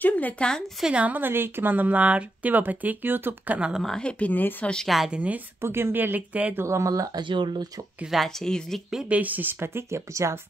Cümleten selamun aleyküm hanımlar. Divapatik YouTube kanalıma hepiniz hoş geldiniz. Bugün birlikte dolamalı, ajurlu, çok güzel çeyizlik bir 5 şiş patik yapacağız.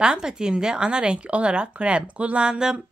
Ben patiğimde ana renk olarak krem kullandım.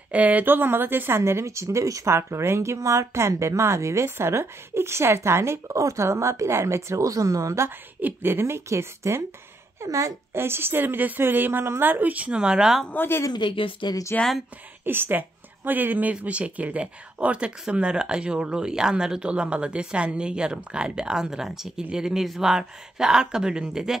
E, dolamalı desenlerim içinde 3 farklı rengim var. Pembe, mavi ve sarı. İkişer tane ortalama birer metre uzunluğunda iplerimi kestim. Hemen e, şişlerimi de söyleyeyim hanımlar. 3 numara modelimi de göstereceğim. İşte modelimiz bu şekilde. Orta kısımları ajurlu, yanları dolamalı, desenli, yarım kalbi andıran şekillerimiz var. Ve arka bölümde de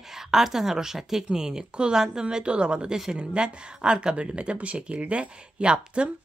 artan haroşa tekniğini kullandım ve dolamalı desenimden arka bölüme de bu şekilde yaptım.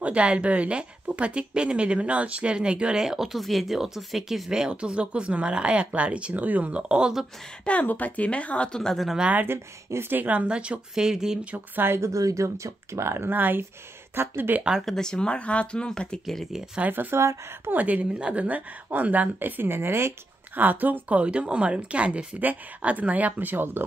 Model böyle. Bu patik benim elimin ölçülerine göre 37, 38 ve 39 numara ayaklar için uyumlu oldu. Ben bu patiğime Hatun adını verdim. Instagram'da çok sevdiğim, çok saygı duyduğum, çok kibar, naif, tatlı bir arkadaşım var. Hatun'un patikleri diye sayfası var. Bu modelimin adını ondan esinlenerek Hatun koydum. Umarım kendisi de adına yapmış olduğum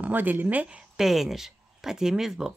modelimi beğenir. Patiğimiz bu.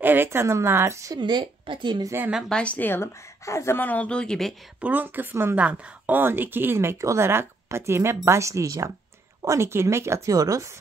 Evet hanımlar şimdi patiğimize hemen başlayalım. Her zaman olduğu gibi burun kısmından 12 ilmek olarak patiğime başlayacağım. 12 ilmek atıyoruz.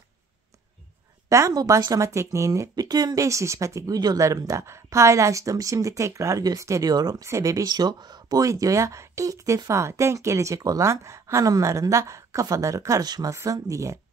Ben bu başlama tekniğini bütün 5 şiş patik videolarımda paylaştım. Şimdi tekrar gösteriyorum. Sebebi şu. Bu videoya ilk defa denk gelecek olan hanımların da kafaları karışmasın diye.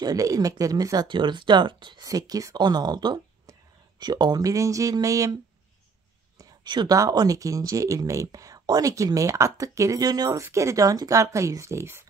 Şöyle ilmeklerimizi atıyoruz. 4, 8, 10 oldu. Şu 11. ilmeğim. Şu da 12. ilmeğim. 12 ilmeği attık geri dönüyoruz. Geri döndük arka yüzdeyiz.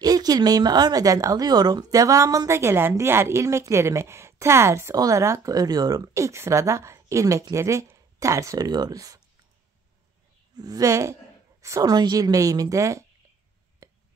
İlk ilmeğimi örmeden alıyorum. Devamında gelen diğer ilmeklerimi ters olarak örüyorum. İlk sırada ilmekleri ters örüyoruz. Ve sonuncu ilmeğimi de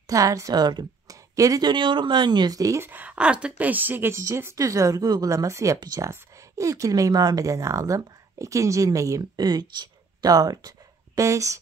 ters ördüm. Geri dönüyorum ön yüzdeyiz. Artık 5'e geçeceğiz. Düz örgü uygulaması yapacağız. İlk ilmeğimi örmeden aldım. İkinci ilmeğim 3, 4, 5,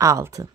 6.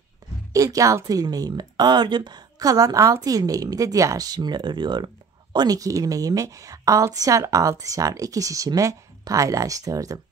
İlk 6 ilmeğimi ördüm. Kalan 6 ilmeğimi de diğer şimle örüyorum. 12 ilmeğimi 6'şar 6'şar iki şişime paylaştırdım.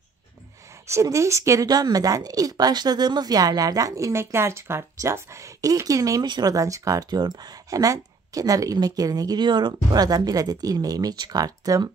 Şimdi hiç geri dönmeden ilk başladığımız yerlerden ilmekler çıkartacağız. İlk ilmeğimi şuradan çıkartıyorum. Hemen kenar ilmek yerine giriyorum. Buradan bir adet ilmeğimi çıkarttım.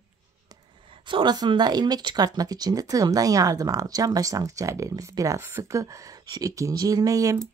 Sonrasında ilmek çıkartmak için de tığımdan yardım alacağım. Başlangıç yerlerimiz biraz sıkı. Şu ikinci ilmeğim.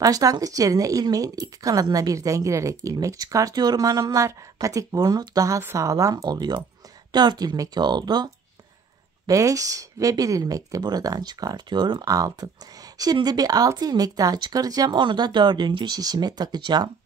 Başlangıç yerine ilmeğin iki kanadına birden girerek ilmek çıkartıyorum hanımlar. Patik burnu daha sağlam oluyor. 4 ilmek oldu. 5 ve 1 ilmek de buradan çıkartıyorum 6. Şimdi bir 6 ilmek daha çıkaracağım. Onu da dördüncü şişime takacağım.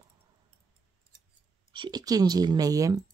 Şu ikinci ilmeğim.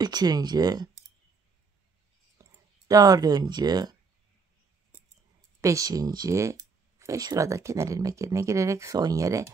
Üçüncü. Dördüncü. Beşinci ve şurada kenar ilmek yerine girerek son yere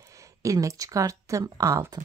ilmek çıkarttım aldım.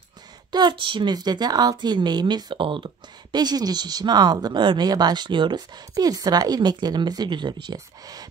4 şişimizde de 6 ilmeğimiz oldu. 5. şişimi aldım. Örmeye başlıyoruz. Bir sıra ilmeklerimizi düz öreceğiz.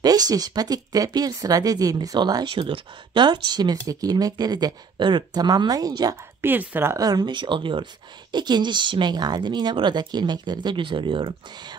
5 şiş patikte bir sıra dediğimiz olay şudur. 4 şişimizdeki ilmekleri de örüp tamamlayınca bir sıra örmüş oluyoruz. İkinci şişime geldim. Yine buradaki ilmekleri de düz örüyorum.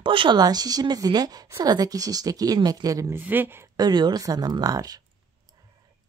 Boş olan şişimiz ile sıradaki şişteki ilmeklerimizi örüyoruz hanımlar.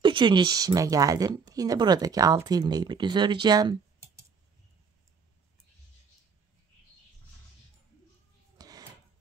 Üçüncü şişime geldim. Yine buradaki altı ilmeğimi düz öreceğim.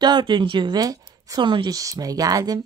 Dördüncü ve sonuncu şişime geldim.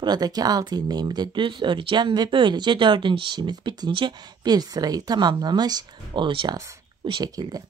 Buradaki altı ilmeğimi de düz öreceğim ve böylece dördüncü şişimiz bitince bir sırayı tamamlamış olacağız. Bu şekilde.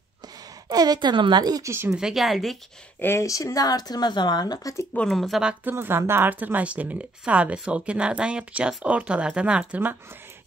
Evet hanımlar ilk işimize geldik. Ee, şimdi artırma zamanı. Patik burnumuza baktığımız anda artırma işlemini sağ ve sol kenardan yapacağız. Ortalardan artırma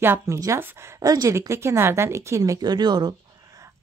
yapmayacağız. Öncelikle kenardan iki ilmek örüyorum.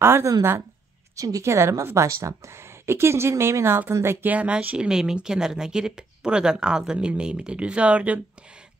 Ardından çünkü kenarımız baştan. İkinci ilmeğimin altındaki hemen şu ilmeğimin kenarına girip buradan aldığım ilmeğimi de düz ördüm.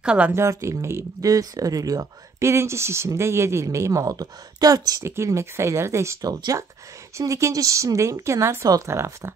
Kalan 4 ilmeğim düz örülüyor. Birinci şişimde 7 ilmeğim oldu. 4 şişteki ilmek sayıları da eşit olacak. Şimdi ikinci şişimdeyim. Kenar sol tarafta.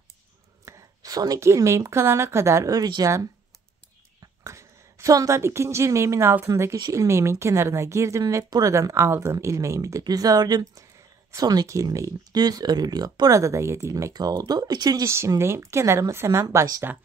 Son iki ilmeğim kalana kadar öreceğim. Sondan ikinci ilmeğimin altındaki şu ilmeğimin kenarına girdim ve buradan aldığım ilmeğimi de düz ördüm. Son iki ilmeğim düz örülüyor. Burada da 7 ilmek oldu. Üçüncü şişimdeyim. Kenarımız hemen başta.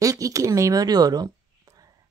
İlk iki ilmeğimi örüyorum.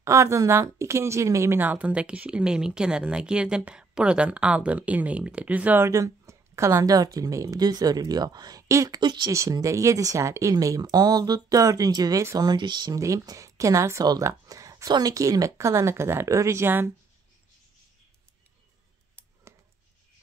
Ardından ikinci ilmeğimin altındaki şu ilmeğimin kenarına girdim. Buradan aldığım ilmeğimi de düz ördüm. Kalan 4 ilmeğim düz örülüyor. İlk 3 şişimde 7'şer ilmeğim oldu. Dördüncü ve sonuncu şişimdeyim. Kenar solda. Son 2 ilmek kalana kadar öreceğim.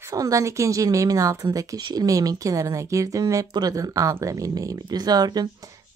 Sondan ikinci ilmeğimin altındaki şu ilmeğimin kenarına girdim ve buradan aldığım ilmeğimi düz ördüm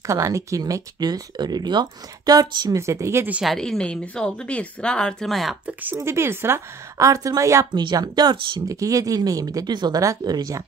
kalan iki ilmek düz örülüyor. 4 işimizde de 7'şer ilmeğimiz oldu. Bir sıra artırma yaptık. Şimdi bir sıra artırma yapmayacağım. 4 işimdeki 7 ilmeğimi de düz olarak öreceğim.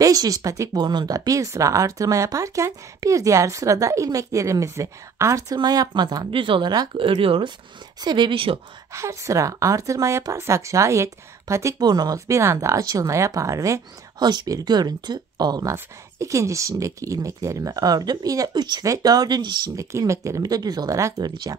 5 iş patik burnunda bir sıra artırma yaparken bir diğer sırada ilmeklerimizi artırma yapmadan düz olarak örüyoruz. Sebebi şu. Her sıra artırma yaparsak şayet patik burnumuz bir anda açılma yapar ve hoş bir görüntü olmaz. İkinci şişimdeki ilmeklerimi ördüm. Yine 3 ve 4. şişimdeki ilmeklerimi de düz olarak öreceğim.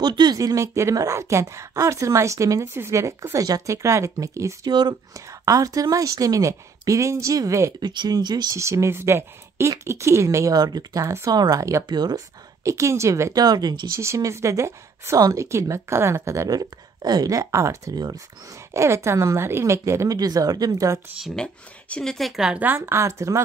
Bu düz ilmeklerimi örerken artırma işlemini sizlere kısaca tekrar etmek istiyorum. Artırma işlemini birinci ve üçüncü şişimizde ilk iki ilmeği ördükten sonra yapıyoruz. İkinci ve dördüncü şişimizde de son iki ilmek kalana kadar örüp öyle artırıyoruz. Evet hanımlar ilmeklerimi düz ördüm 4 şişimi. Şimdi tekrardan artırma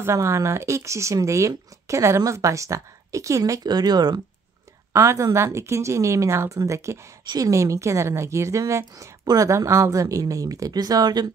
zamanı. İlk şişimdeyim. Kenarımız başta. 2 ilmek örüyorum. Ardından ikinci ilmeğimin altındaki şu ilmeğimin kenarına girdim ve buradan aldığım ilmeğimi de düz ördüm.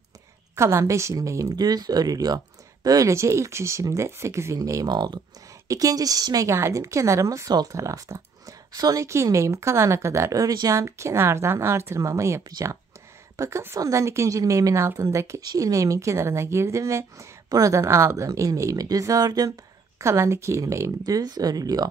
Kalan 5 ilmeğim düz örülüyor. Böylece ilk şişimde 8 ilmeğim oldu. İkinci şişime geldim. Kenarımız sol tarafta. Son iki ilmeğim kalana kadar öreceğim. Kenardan artırmamı yapacağım. Bakın sondan ikinci ilmeğimin altındaki şu ilmeğimin kenarına girdim ve buradan aldığım ilmeğimi düz ördüm. Kalan iki ilmeğim düz örülüyor.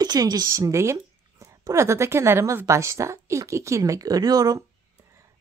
Üçüncü şişimdeyim. Burada da kenarımız başta. İlk iki ilmek örüyorum.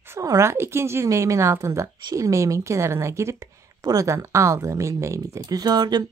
Sonra ikinci ilmeğimin altında şu ilmeğimin kenarına girip buradan aldığım ilmeğimi de düz ördüm.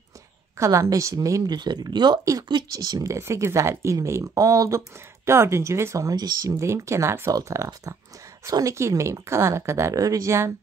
Kalan 5 ilmeğim düz örülüyor. İlk 3 işimde 8'er ilmeğim oldu. Dördüncü ve sonuncu işimdeyim kenar sol tarafta. Son 2 ilmeğim kalana kadar öreceğim.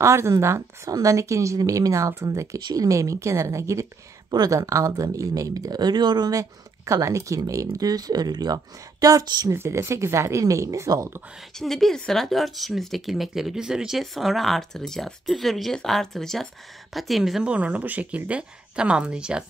Ardından sondan ikinci ilmeğimin altındaki şu ilmeğimin kenarına girip buradan aldığım ilmeğimi de örüyorum ve kalan iki ilmeğim düz örülüyor. Dört işimizde de sekizer ilmeğimiz oldu. Şimdi bir sıra dört işimizdeki ilmekleri düz öreceğiz sonra artıracağız. Düz öreceğiz artıracağız. Patiğimizin burnunu bu şekilde tamamlayacağız.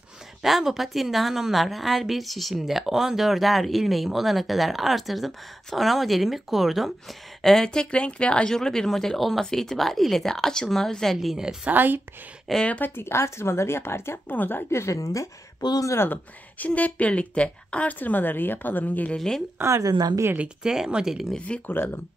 Ben bu patiğimde hanımlar her bir şişimde 14'er ilmeğim olana kadar artırdım. Sonra modelimi kurdum. Ee, tek renk ve ajurlu bir model olması itibariyle de açılma özelliğine sahip e, patik artırmaları yaparken bunu da göz önünde bulunduralım. Şimdi hep birlikte artırmaları yapalım gelelim. Ardından birlikte modelimizi kuralım.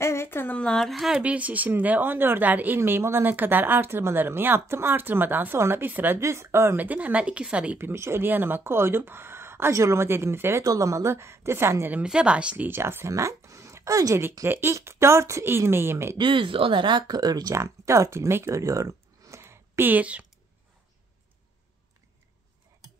Evet hanımlar her bir şişimde 14'er ilmeğim olana kadar artırmalarımı yaptım. Artırmadan sonra bir sıra düz örmedim. Hemen iki sarı ipimi şöyle yanıma koydum. Ajurlu modelimize ve dolamalı desenlerimize başlayacağız hemen. Öncelikle ilk 4 ilmeğimi düz olarak öreceğim. 4 ilmek örüyorum. 1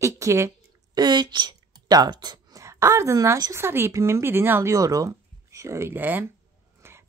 2 3 4 Ardından şu sarı ipimin birini alıyorum. Şöyle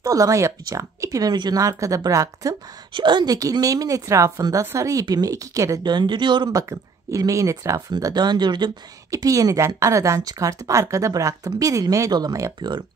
dolama yapacağım. İpimin ucunu arkada bıraktım. Şu öndeki ilmeğimin etrafında sarı ipimi iki kere döndürüyorum. Bakın ilmeğin etrafında döndürdüm. İpi yeniden aradan çıkartıp arkada bıraktım. Bir ilmeğe dolama yapıyorum.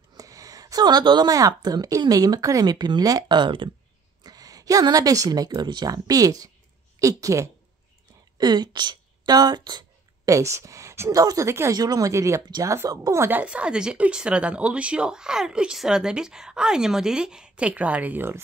Sonra dolama yaptığım ilmeğimi krem ipimle ördüm. Yanına 5 ilmek öreceğim. 1, 2, 3, 4, 5. Şimdi ortadaki ajurlu modeli yapacağız. Bu model sadece 3 sıradan oluşuyor. Her 3 sırada bir aynı modeli tekrar ediyoruz.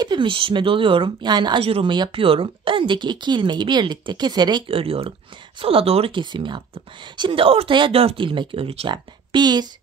İpimi şişme doluyorum. Yani ajurumu yapıyorum. Öndeki iki ilmeği birlikte keserek örüyorum. Sola doğru kesim yaptım. Şimdi ortaya 4 ilmek öreceğim. 1,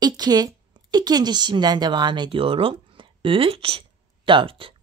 2, ikinci şişimden devam ediyorum. 3, 4.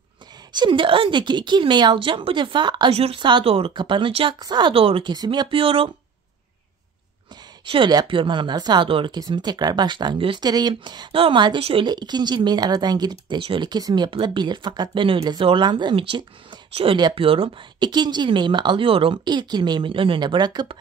Şimdi öndeki iki ilmeği alacağım. Bu defa ajur sağa doğru kapanacak. Sağa doğru kesim yapıyorum. Şöyle yapıyorum hanımlar sağa doğru kesimi tekrar baştan göstereyim. Normalde şöyle ikinci ilmeğin aradan girip de şöyle kesim yapılabilir. Fakat ben öyle zorlandığım için şöyle yapıyorum. İkinci ilmeğimi alıyorum. İlk ilmeğimin önüne bırakıp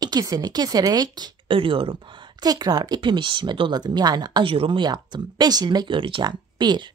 ikisini keserek örüyorum. Tekrar ipimi şişime doladım. Yani ajurumu yaptım. 5 ilmek öreceğim. 1,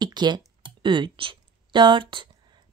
2, 3, 4,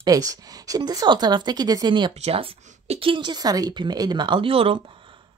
5. Şimdi sol taraftaki deseni yapacağız. İkinci sarı ipimi elime alıyorum.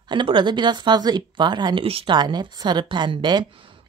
Hani burada biraz fazla ip var. Hani 3 tane sarı, pembe,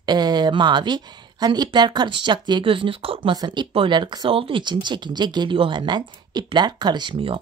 e, mavi. Hani ipler karışacak diye gözünüz korkmasın. İp boyları kısa olduğu için çekince geliyor hemen. İpler karışmıyor.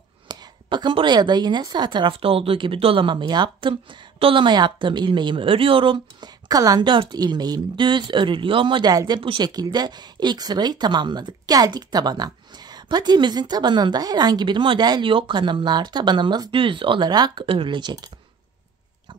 Bakın buraya da yine sağ tarafta olduğu gibi dolamamı yaptım. Dolama yaptığım ilmeğimi örüyorum. Kalan 4 ilmeğim düz örülüyor. Modelde bu şekilde ilk sırayı tamamladık. Geldik tabana. Patiğimizin tabanında herhangi bir model yok hanımlar. Tabanımız düz olarak örülecek.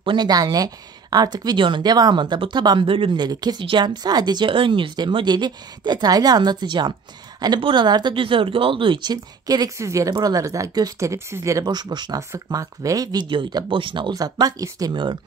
Bu nedenle artık videonun devamında bu taban bölümleri keseceğim. Sadece ön yüzde modeli detaylı anlatacağım. Hani buralarda düz örgü olduğu için gereksiz yere buraları da gösterip sizlere boş boşuna sıkmak ve videoyu da boşuna uzatmak istemiyorum.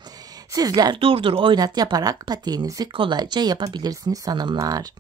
Sizler durdur oynat yaparak patiğinizi kolayca yapabilirsiniz hanımlar.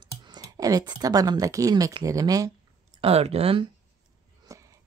Evet tabanımdaki ilmeklerimi ördüm.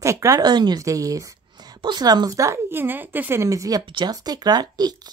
Tekrar ön yüzdeyiz. Bu sıramızda yine desenimizi yapacağız. Tekrar ilk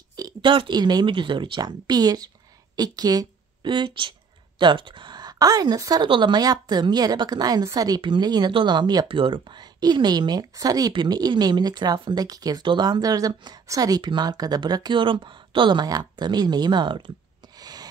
4 ilmeğimi düz öreceğim. 1, 2, 3, 4. Aynı sarı dolama yaptığım yere bakın aynı sarı ipimle yine dolamamı yapıyorum. İlmeğimi, sarı ipimi ilmeğimin etrafında iki kez dolandırdım. Sarı ipimi arkada bırakıyorum. Dolama yaptığım ilmeğimi ördüm.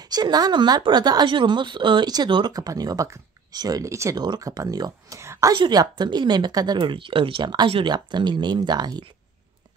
Şimdi hanımlar burada ajurumuz e, içe doğru kapanıyor. Bakın şöyle içe doğru kapanıyor. Ajur yaptım ilmeğime kadar öreceğim. Ajur yaptım ilmeğim dahil.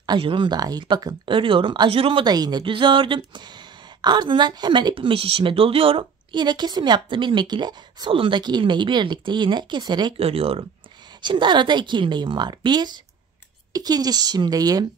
Ajurum dahil. Bakın örüyorum. Ajurumu da yine düz ördüm. Ardından hemen ipimi şişime doluyorum. Yine kesim yaptığım ilmek ile solundaki ilmeği birlikte yine keserek örüyorum. Şimdi arada iki ilmeğim var. Bir, ikinci şişimdeyim.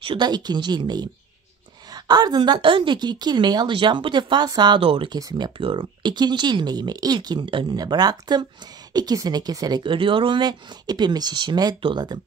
Şu da ikinci ilmeğim. Ardından öndeki iki ilmeği alacağım. Bu defa sağa doğru kesim yapıyorum. İkinci ilmeğimi ilkinin önüne bıraktım. İkisini keserek örüyorum ve ipimi şişime doladım.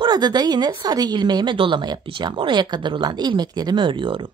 Burada da yine sarı ilmeğime dolama yapacağım. Oraya kadar olan ilmeklerimi örüyorum.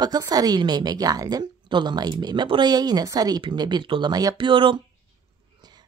Bakın sarı ilmeğime geldim. Dolama ilmeğime. Buraya yine sarı ipimle bir dolama yapıyorum.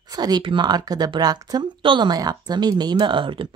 Sarı ipimi arkada bıraktım. Dolama yaptım. ilmeğimi ördüm.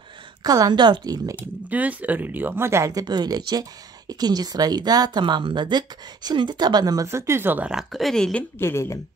Kalan 4 ilmeğim düz örülüyor. Modelde böylece ikinci sırayı da tamamladık. Şimdi tabanımızı düz olarak örelim gelelim.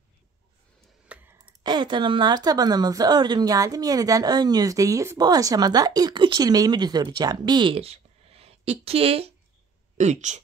Evet hanımlar tabanımızı ördüm geldim. Yeniden ön yüzdeyiz. Bu aşamada ilk 3 ilmeğimi düz öreceğim. 1, 2, 3.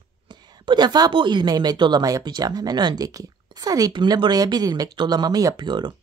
Bu defa bu ilmeğime dolama yapacağım. Hemen öndeki. Sarı ipimle buraya bir ilmek dolamamı yapıyorum.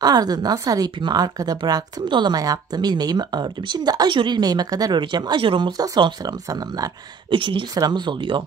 Ardından sarı ipimi arkada bıraktım. Dolama yaptım. ilmeğimi ördüm. Şimdi ajur ilmeğime kadar öreceğim. Ajurumuz da son sıramız hanımlar. Üçüncü sıramız oluyor.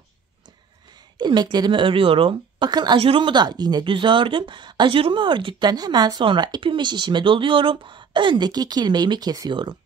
İlmeklerimi örüyorum. Bakın ajurumu da yine düz ördüm. Ajurumu ördükten hemen sonra ipimi şişime doluyorum. Öndeki iki ilmeğimi kesiyorum.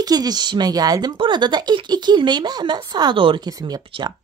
İkinci şişime geldim. Burada da ilk iki ilmeğimi hemen sağa doğru kesim yapacağım.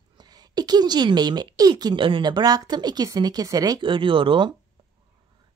İkinci ilmeğimi ilkin önüne bıraktım. İkisini keserek örüyorum.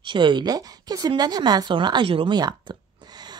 Şöyle kesimden hemen sonra ajurumu yaptım.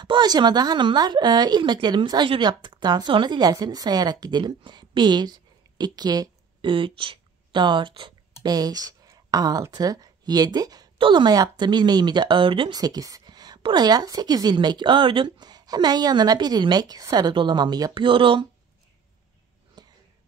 Bu aşamada hanımlar e, ilmeklerimizi ajur yaptıktan sonra dilerseniz sayarak gidelim. 1, 2, 3, 4, 5, 6, 7. Dolama yaptım ilmeğimi de ördüm 8. Buraya 8 ilmek ördüm. Hemen yanına bir ilmek sarı dolamamı yapıyorum.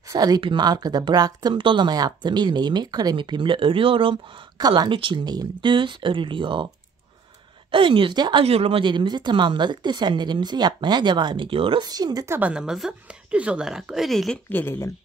Sarı ipimi arkada bıraktım. Dolama yaptım ilmeğimi krem ipimle örüyorum. Kalan 3 ilmeğim düz örülüyor. Ön yüzde ajurlu modelimizi tamamladık. Desenlerimizi yapmaya devam ediyoruz. Şimdi tabanımızı düz olarak örelim gelelim.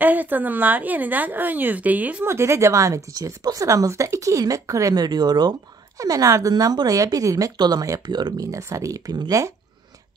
Evet hanımlar yeniden ön yüzdeyiz. Modele devam edeceğiz. Bu sıramızda 2 ilmek krem örüyorum. Hemen ardından buraya bir ilmek dolama yapıyorum yine sarı ipimle.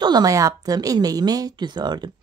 Dolama yaptığım ilmeğimi düz ördüm.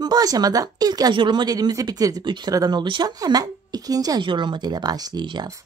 Bu aşamada ilk ajurlu modelimizi bitirdik 3 sıradan oluşan. Hemen ikinci ajurlu modele başlayacağız.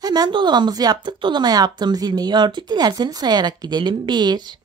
Hemen dolamamızı yaptık. Dolama yaptığımız ilmeği ördük. Dilerseniz sayarak gidelim. 1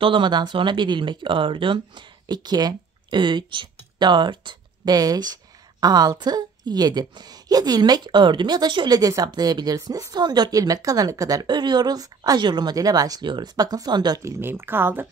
Dolamadan sonra bir ilmek ördüm. 2 3 4 5 6 7. 7 ilmek ördüm ya da şöyle de hesaplayabilirsiniz. Son 4 ilmek kalana kadar örüyoruz. Ajurlu modele başlıyoruz. Bakın son 4 ilmeğim kaldı.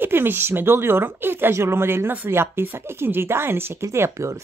İpimi şişime doluyorum. İlk ajurlu modeli nasıl yaptıysak ikinciyi de aynı şekilde yapıyoruz.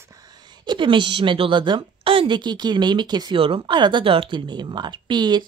İpimi şişime doladım. Öndeki iki ilmeğimi kesiyorum. Arada 4 ilmeğim var. 1,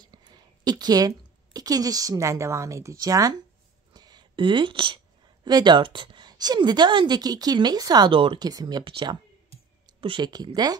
2, ikinci şişimden devam edeceğim. 3 ve 4. Şimdi de öndeki iki ilmeği sağa doğru kesim yapacağım. Bu şekilde.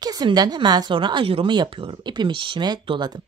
Kesimden hemen sonra ajurumu yapıyorum. İpimi şişime doladım.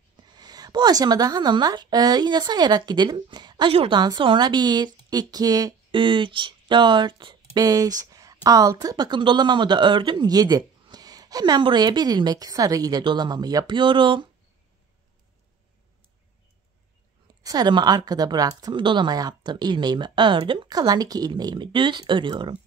Bu aşamada hanımlar e, yine sayarak gidelim. Ajurdan sonra 1, 2, 3, 4, 5, 6. Bakın dolamamı da ördüm 7. Hemen buraya bir ilmek sarı ile dolamamı yapıyorum. Sarımı arkada bıraktım. Dolama yaptım. ilmeğimi ördüm. Kalan iki ilmeğimi düz örüyorum.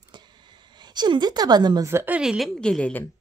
Şimdi tabanımızı örelim gelelim.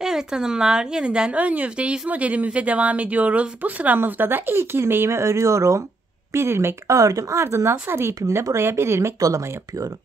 Evet hanımlar yeniden ön yüzdeyiz modelimize devam ediyoruz. Bu sıramızda da ilk ilmeğimi örüyorum. Bir ilmek ördüm ardından sarı ipimle buraya bir ilmek dolama yapıyorum.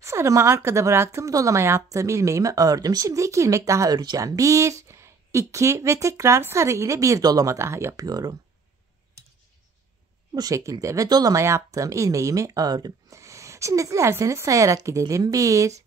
Sarımı arkada bıraktım dolama yaptığım ilmeğimi ördüm. Şimdi iki ilmek daha öreceğim. Bir, iki ve tekrar sarı ile bir dolama daha yapıyorum. Bu şekilde ve dolama yaptığım ilmeğimi ördüm. Şimdi dilerseniz sayarak gidelim. 1,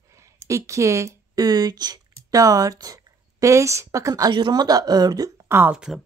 2, 3, 4, 5. Bakın ajurumu da ördüm. 6.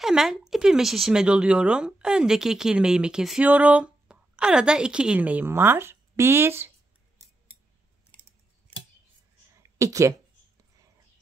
Hemen ipimi şişime doluyorum. Öndeki iki ilmeğimi kesiyorum. Arada iki ilmeğim var. 1, 2.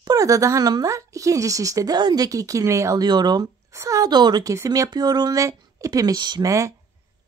Burada da hanımlar ikinci şişte de öndeki iki ilmeği alıyorum. Sağa doğru kesim yapıyorum ve ipimi şişime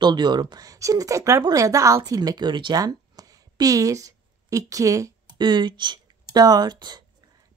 doluyorum. Şimdi tekrar buraya da 6 ilmek öreceğim. 1, 2, 3, 4,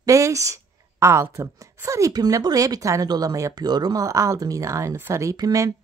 5, 6. Sarı ipimle buraya bir tane dolama yapıyorum. Aldım yine aynı sarı ipimi.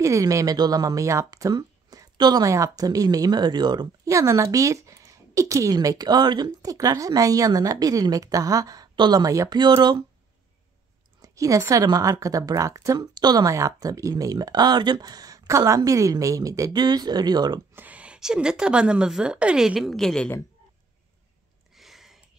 Bir ilmeğime dolamamı yaptım. Dolama yaptığım ilmeğimi örüyorum. Yanına bir, iki ilmek ördüm. Tekrar hemen yanına bir ilmek daha dolama yapıyorum. Yine sarımı arkada bıraktım. Dolama yaptığım ilmeğimi ördüm. Kalan bir ilmeğimi de düz örüyorum. Şimdi tabanımızı örelim gelelim.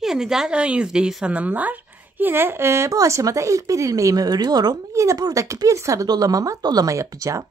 Yeniden ön yüzdeyiz hanımlar. Yine e, bu aşamada ilk bir ilmeğimi örüyorum. Yine buradaki bir sarı dolamama dolama yapacağım.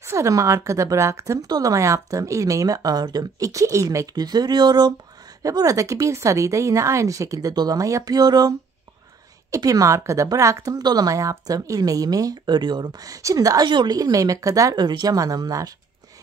Sarımı arkada bıraktım. Dolama yaptığım ilmeğimi ördüm. İki ilmek düz örüyorum. Ve buradaki bir sarıyı da yine aynı şekilde dolama yapıyorum. İpimi arkada bıraktım. Dolama yaptığım ilmeğimi örüyorum. Şimdi ajurlu ilmeğime kadar öreceğim hanımlar.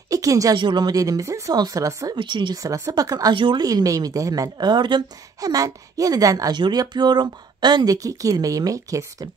İkinci ajurlu modelimizin son sırası, üçüncü sırası. Bakın ajurlu ilmeğimi de hemen ördüm. Hemen yeniden ajur yapıyorum. Öndeki iki ilmeğimi kestim.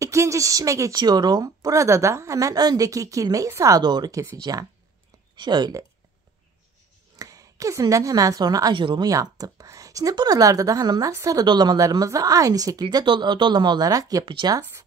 İkinci şişime geçiyorum. Burada da hemen öndeki iki ilmeği sağa doğru keseceğim. Şöyle. Kesimden hemen sonra ajurumu yaptım. Şimdi buralarda da hanımlar sarı dolamalarımızı aynı şekilde dol dolama olarak yapacağız.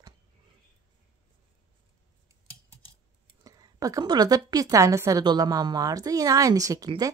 Bakın burada bir tane sarı dolamam vardı. Yine aynı şekilde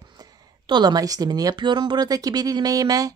dolama işlemini yapıyorum buradaki bir ilmeğime.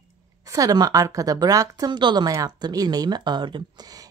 Sarımı arkada bıraktım. Dolama yaptım. ilmeğimi ördüm.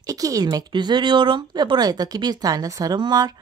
İki ilmek düz örüyorum ve buradaki bir tane sarım var.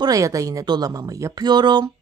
Buraya da yine dolamamı yapıyorum.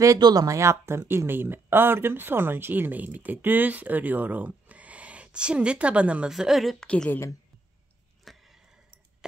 Ve dolama yaptım. ilmeğimi ördüm. Sonuncu ilmeğimi de düz örüyorum. Şimdi tabanımızı örüp gelelim.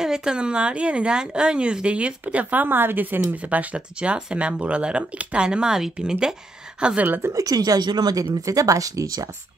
Evet hanımlar yeniden ön yüzdeyiz. Bu defa mavi desenimizi başlatacağız. Hemen buralarım. İki tane mavi ipimi de hazırladım. Üçüncü ajurlu modelimize de başlayacağız.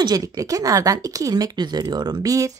Öncelikle kenardan iki ilmek düz örüyorum. Bir,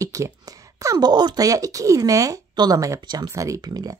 iki. Tam bu ortaya iki ilmeğe dolama yapacağım sarı ipim ile.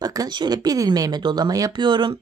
Bakın şöyle bir ilmeğime dolama yapıyorum.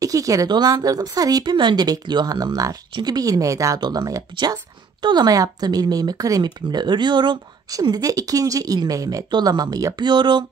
İki kere dolandırdım. Sarı ipim önde bekliyor hanımlar. Çünkü bir ilmeğe daha dolama yapacağız. Dolama yaptığım ilmeğimi krem ipimle örüyorum. Şimdi de ikinci ilmeğime dolamamı yapıyorum.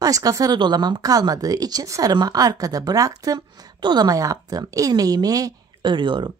Başka sarı dolamam kalmadığı için sarımı arkada bıraktım. Dolama yaptığım ilmeğimi örüyorum.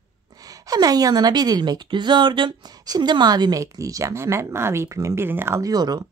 Hemen yanına bir ilmek düz ördüm. Şimdi mavimi ekleyeceğim. Hemen mavi ipimin birini alıyorum.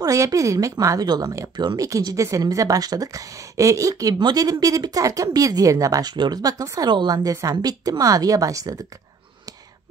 Buraya bir ilmek mavi dolama yapıyorum. İkinci desenimize başladık. Ee, ilk modelin biri biterken bir diğerine başlıyoruz. Bakın sarı olan desen bitti. Maviye başladık.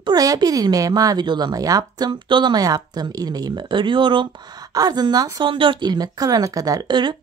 Buraya bir ilmeğe mavi dolama yaptım. Dolama yaptığım ilmeğimi örüyorum. Ardından son 4 ilmek kalana kadar örüp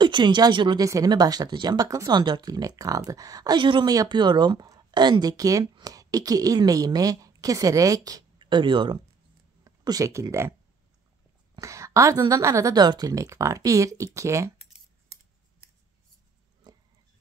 üçüncü ajurlu desenimi başlatacağım. Bakın son 4 ilmek kaldı. Ajurumu yapıyorum. Öndeki iki ilmeğimi keserek örüyorum. Bu şekilde. Ardından arada 4 ilmek var. 1, 2,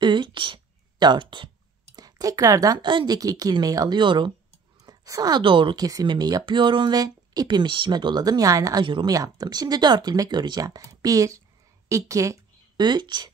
3, 4. Tekrardan öndeki iki ilmeği alıyorum. Sağa doğru kesimimi yapıyorum ve ipimi şişime doladım. Yani ajurumu yaptım. Şimdi 4 ilmek öreceğim. 1, 2, 3,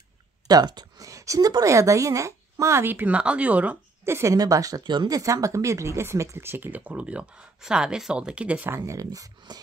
4. Şimdi buraya da yine mavi ipimi alıyorum. Desenimi başlatıyorum. Desen bakın birbiriyle simetrik şekilde kuruluyor. Sağ ve soldaki desenlerimiz.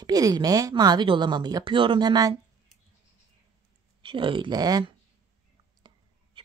Bir ilmeğe mavi dolamamı yapıyorum hemen. Şöyle.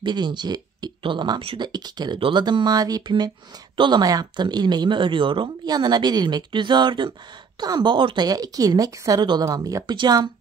Birinci dolamam. Şurada iki kere doladım mavi ipimi. Dolama yaptım. ilmeğimi örüyorum. Yanına bir ilmek düz ördüm. Tam bu ortaya iki ilmek sarı dolamamı yapacağım.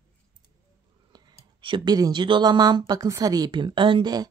Şu birinci dolamam. Bakın sarı ipim önde.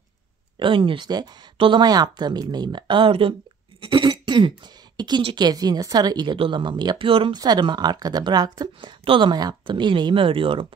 Ön yüzde. Dolama yaptığım ilmeğimi ördüm. İkinci kez yine sarı ile dolamamı yapıyorum. Sarımı arkada bıraktım. Dolama yaptım. ilmeğimi örüyorum.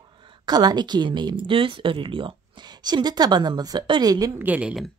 Kalan iki ilmeğim düz örülüyor. Şimdi tabanımızı örelim gelelim.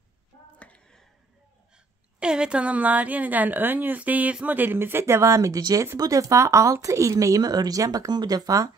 Evet hanımlar yeniden ön yüzdeyiz. Modelimize devam edeceğiz. Bu defa 6 ilmeğimi öreceğim. Bakın bu defa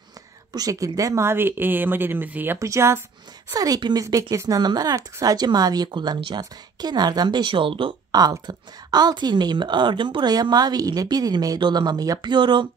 bu şekilde mavi e, modelimizi yapacağız. Sarı ipimiz beklesin hanımlar artık sadece maviyi kullanacağız. Kenardan 5 oldu 6. 6 ilmeğimi ördüm. Buraya mavi ile bir ilmeği dolamamı yapıyorum.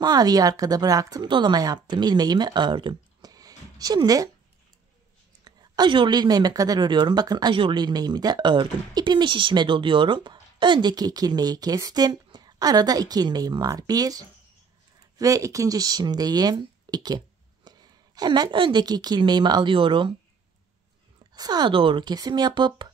Maviyi arkada bıraktım. Dolama yaptım. ilmeğimi ördüm. Şimdi ajurlu ilmeğime kadar örüyorum. Bakın ajurlu ilmeğimi de ördüm. İpimi şişime doluyorum. Öndeki iki ilmeği kestim. Arada iki ilmeğim var. Bir ve ikinci şişimdeyim. 2. Hemen öndeki iki ilmeğimi alıyorum. Sağa doğru kesim yapıp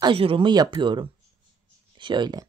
ajurumu yapıyorum. Şöyle.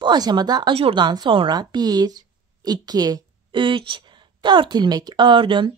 Bu aşamada ajurdan sonra 1, 2, 3, 4 ilmek ördüm.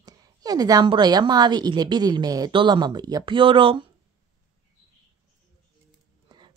Yeniden buraya mavi ile bir ilmeğe dolamamı yapıyorum.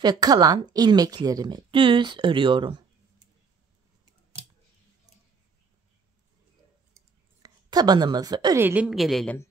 Ve kalan ilmeklerimi düz örüyorum. tabanımızı örelim gelelim.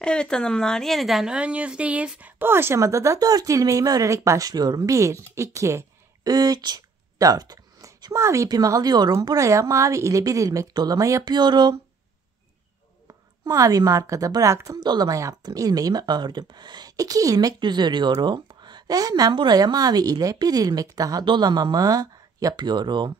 Evet hanımlar yeniden ön yüzdeyiz. Bu aşamada da 4 ilmeğimi örerek başlıyorum. 1, 2, 3, 4. Şu mavi ipimi alıyorum. Buraya mavi ile bir ilmek dolama yapıyorum. Mavi markada bıraktım. Dolama yaptım. ilmeğimi ördüm. 2 ilmek düz örüyorum. Ve hemen buraya mavi ile bir ilmek daha dolamamı yapıyorum.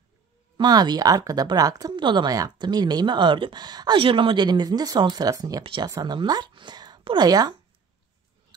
Maviyi arkada bıraktım. Dolama yaptım. ilmeğimi ördüm. Ajurlu modelimizin de son sırasını yapacağız hanımlar. Buraya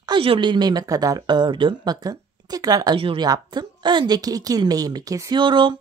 ajurlu ilmeğime kadar ördüm. Bakın tekrar ajur yaptım. Öndeki iki ilmeğimi kesiyorum.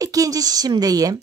İkinci şişimdeyim.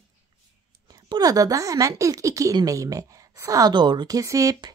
Burada da hemen ilk iki ilmeğimi sağa doğru kesip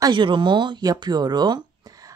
ajurumu yapıyorum.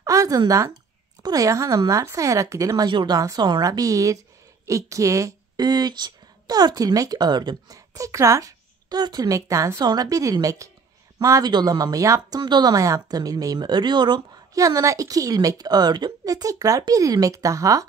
Ardından buraya hanımlar sayarak gidelim ajurdan sonra 1, 2, 3, 4 ilmek ördüm. Tekrar 4 ilmekten sonra bir ilmek mavi dolamamı yaptım. Dolama yaptığım ilmeğimi örüyorum. Yanına 2 ilmek ördüm ve tekrar bir ilmek daha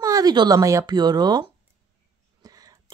mavi dolama yapıyorum.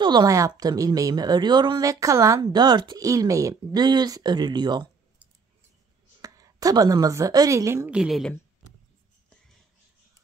Dolama yaptığım ilmeğimi örüyorum ve kalan 4 ilmeğim düz örülüyor. Tabanımızı örelim gelelim.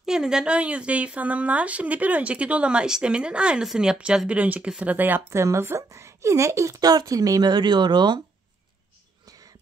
Yeniden ön yüzdeyiz hanımlar. Şimdi bir önceki dolama işleminin aynısını yapacağız. Bir önceki sırada yaptığımızın. Yine ilk 4 ilmeğimi örüyorum.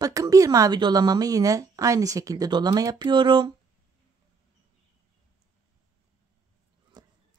Bakın bir mavi dolamamı yine aynı şekilde dolama yapıyorum.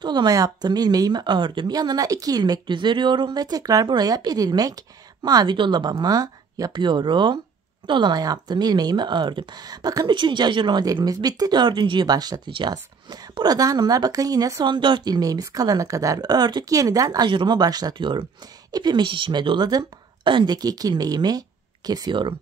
Dolama yaptım ilmeğimi ördüm. Yanına 2 ilmek düz örüyorum ve tekrar buraya bir ilmek mavi dolamamı yapıyorum dolama yaptım ilmeğimi ördüm. Bakın üçüncü ajurlu modelimiz bitti dördüncüyü başlatacağız. Burada hanımlar bakın yine son dört ilmeğimiz kalana kadar ördük yeniden ajurumu başlatıyorum. İpimi şişime doladım öndeki iki ilmeğimi kesiyorum.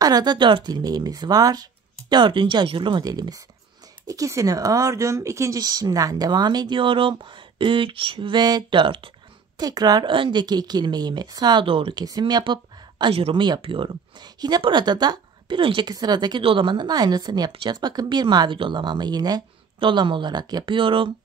Arada dört ilmeğimiz var dördüncü ajurlu modelimiz. İkisini ördüm ikinci şişimden devam ediyorum 3 ve 4 tekrar öndeki iki ilmeğimi sağa doğru kesim yapıp ajurumu yapıyorum. Yine burada da bir önceki sıradaki dolamanın aynısını yapacağız. Bakın bir mavi dolamamı yine dolam olarak yapıyorum.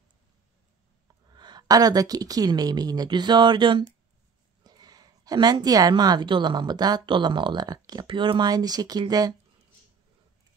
Aradaki iki ilmeğimi yine düz ördüm. Hemen diğer mavi dolamamı da dolama olarak yapıyorum aynı şekilde.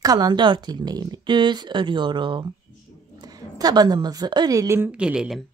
Kalan dört ilmeğimi düz örüyorum. Tabanımızı örelim gelelim.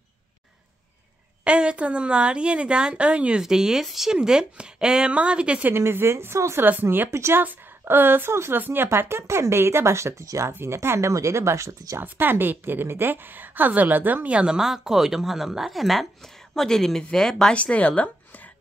Evet hanımlar yeniden ön yüzdeyiz. Şimdi e, mavi desenimizin son sırasını yapacağız. E, son sırasını yaparken pembeyi de başlatacağız yine. Pembe modeli başlatacağız. Pembe iplerimi de hazırladım. Yanıma koydum hanımlar. Hemen modelimize başlayalım.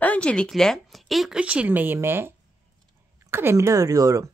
Öncelikle ilk 3 ilmeğimi krem ile örüyorum.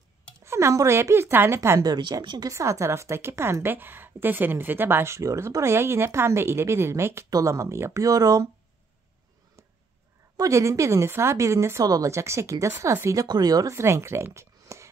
Hemen buraya bir tane pembe öreceğim. Çünkü sağ taraftaki pembe desenimize de başlıyoruz. Buraya yine pembe ile bir ilmek dolamamı yapıyorum. Modelin birini sağ birini sol olacak şekilde sırasıyla kuruyoruz renk renk.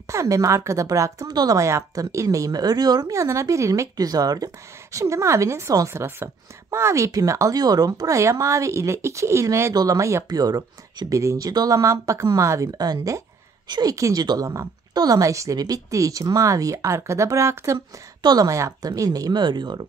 Pembemi arkada bıraktım. Dolama yaptım. ilmeğimi örüyorum. Yanına bir ilmek düz ördüm. Şimdi mavinin son sırası. Mavi ipimi alıyorum. Buraya mavi ile iki ilmeğe dolama yapıyorum. Şu birinci dolamam. Bakın mavim önde. Şu ikinci dolamam. Dolama işlemi bittiği için maviyi arkada bıraktım. Dolama yaptım. ilmeğimi örüyorum.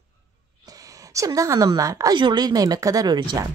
Şimdi hanımlar ajurlu ilmeğime kadar öreceğim.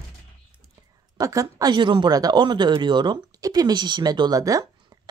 Bakın ajurum burada. Onu da örüyorum. İpimi şişime doladım.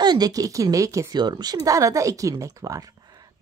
Öndeki iki ilmeği kesiyorum. Şimdi arada iki ilmek var.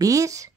Bir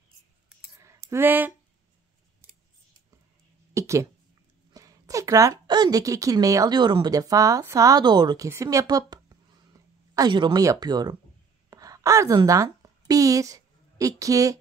ve iki. Tekrar öndeki iki ilmeği alıyorum bu defa. Sağa doğru kesim yapıp ajurumu yapıyorum. Ardından bir, iki,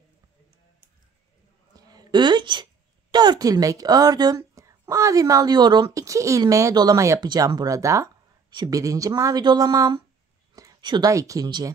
üç, dört ilmek ördüm. Mavimi alıyorum. iki ilmeğe dolama yapacağım burada. Şu birinci mavi dolamam. Şu da ikinci.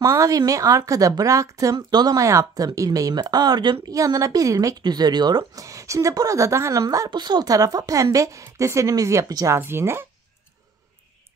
Mavimi arkada bıraktım. Dolama yaptım. ilmeğimi ördüm. Yanına bir ilmek düz örüyorum. Şimdi burada da hanımlar bu sol tarafa pembe desenimizi yapacağız yine.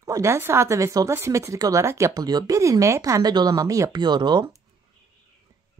Model sağda ve solda simetrik olarak yapılıyor. Bir ilmeğe pembe dolamamı yapıyorum.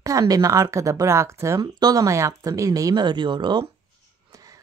Pembemi arkada bıraktım. Dolama yaptım. ilmeğimi örüyorum.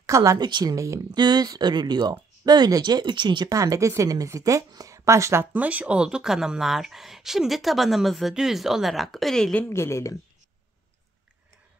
Kalan 3 ilmeğim düz örülüyor. Böylece üçüncü pembe desenimizi de başlatmış olduk hanımlar. Şimdi tabanımızı düz olarak örelim gelelim.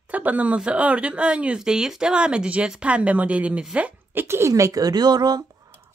Tabanımızı ördüm ön yüzdeyiz. Devam edeceğiz pembe modelimize. 2 ilmek örüyorum.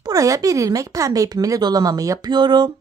Buraya bir ilmek pembe ipimle dolamamı yapıyorum.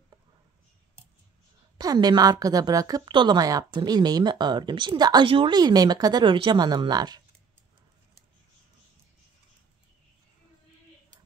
Pembemi arkada bırakıp dolama yaptım. ilmeğimi ördüm. Şimdi ajurlu ilmeğime kadar öreceğim hanımlar.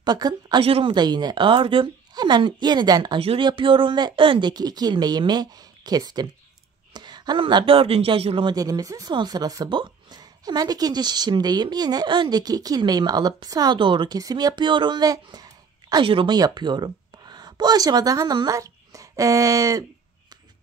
Bakın ajurumu da yine ördüm. Hemen yeniden ajur yapıyorum ve öndeki iki ilmeğimi kestim. Hanımlar dördüncü ajurlu modelimizin son sırası bu. Hemen ikinci şişimdeyim. Yine öndeki iki ilmeğimi alıp sağa doğru kesim yapıyorum ve ajurumu yapıyorum. Bu aşamada hanımlar e,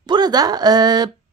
burada e,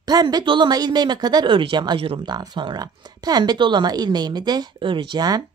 pembe dolama ilmeğime kadar öreceğim ajurumdan sonra. Pembe dolama ilmeğimi de öreceğim.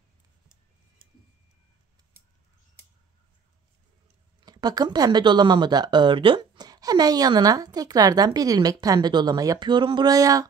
Bakın pembe dolamamı da ördüm. Hemen yanına tekrardan bir ilmek pembe dolama yapıyorum buraya.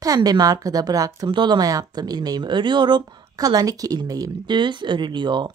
Pembemi arkada bıraktım. Dolama yaptım. ilmeğimi örüyorum. Kalan iki ilmeğim düz örülüyor.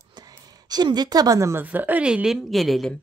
Şimdi tabanımızı örelim gelelim.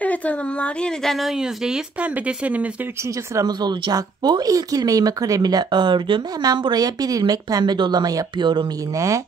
Evet hanımlar yeniden ön yüzdeyiz. Pembe desenimizde üçüncü sıramız olacak bu. İlk ilmeğimi krem ile ördüm. Hemen buraya bir ilmek pembe dolama yapıyorum yine.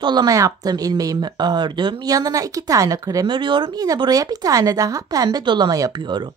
Dolama yaptığım ilmeğimi ördüm. Yanına iki tane krem örüyorum. Yine buraya bir tane daha pembe dolama yapıyorum.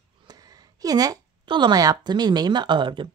Yine dolama yaptığım ilmeğimi ördüm.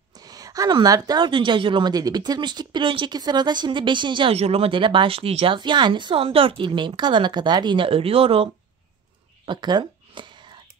Hanımlar dördüncü ajurlu modeli bitirmiştik bir önceki sırada. Şimdi beşinci ajurlu modele başlayacağız. Yani son dört ilmeğim kalana kadar yine örüyorum. Bakın.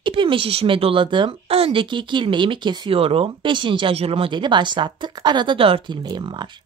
İpimi şişime doladım. Öndeki iki ilmeğimi kesiyorum. Beşinci ajurlu modeli başlattık. Arada dört ilmeğim var.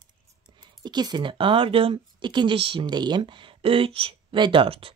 İkisini ördüm. İkinci şişimdeyim. 3 ve 4.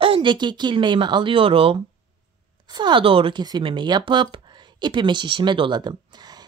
Öndeki iki ilmeğimi alıyorum. Sağa doğru kesimimi yapıp ipimi şişime doladım.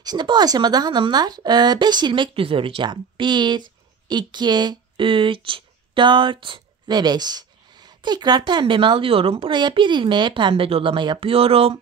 Şimdi bu aşamada hanımlar 5 e, ilmek düz öreceğim. 1, 2, 3, 4 ve 5. Tekrar pembemi alıyorum. Buraya bir ilmeğe pembe dolama yapıyorum.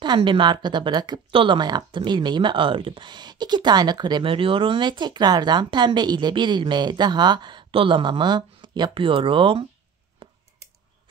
Pembemi arkada bırakıp dolama yaptım. ilmeğimi ördüm. İki tane krem örüyorum ve tekrardan pembe ile bir ilmeğe daha dolamamı yapıyorum.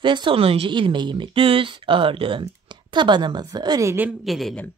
Ve sonuncu ilmeğimi düz ördüm. Tabanımızı örelim gelelim.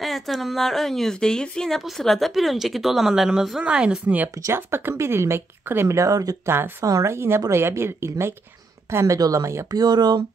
Evet hanımlar ön yüzdeyiz. Yine bu sırada bir önceki dolamalarımızın aynısını yapacağız. Bakın bir ilmek krem ile ördükten sonra yine buraya bir ilmek pembe dolama yapıyorum.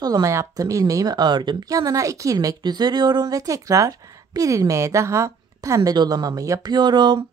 Dolama yaptım ilmeğimi ördüm. Yanına iki ilmek düz örüyorum ve tekrar bir ilmeğe daha pembe dolamamı yapıyorum.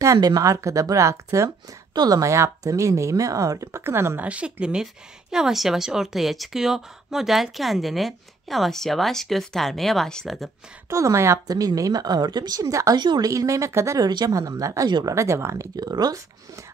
Pembemi arkada bıraktım. Dolama yaptım ilmeğimi ördüm. Bakın hanımlar şeklimiz yavaş yavaş ortaya çıkıyor. Model kendini yavaş yavaş göstermeye başladı. Dolama yaptım ilmeğimi ördüm. Şimdi ajurlu ilmeğime kadar öreceğim hanımlar. Ajurlara devam ediyoruz.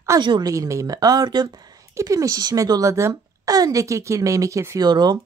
Ajurlu ilmeğimi ördüm. İpimi şişime doladım. Öndeki iki ilmeğimi kesiyorum.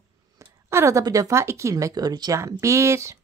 Arada bu defa iki ilmek öreceğim. Bir.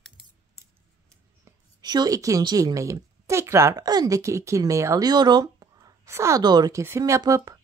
Şu ikinci ilmeğim. Tekrar öndeki iki ilmeği alıyorum. Sağa doğru kesim yapıp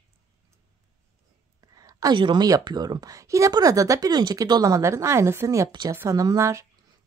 ajurumu yapıyorum. Yine burada da bir önceki dolamaların aynısını yapacağız hanımlar.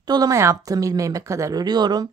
Dolama yaptığım ilmeğime kadar örüyorum.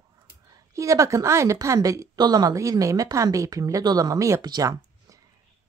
Yine bakın aynı pembe dolamalı ilmeğime pembe ipimle dolamamı yapacağım.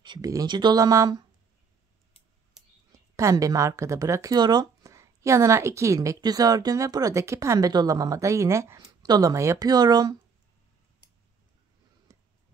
Şu birinci dolamam. Pembemi arkada bırakıyorum. Yanına iki ilmek düz ördüm ve buradaki pembe dolamama da yine dolama yapıyorum.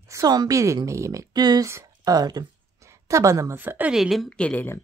Son bir ilmeğimi düz ördüm. Tabanımızı örelim gelelim.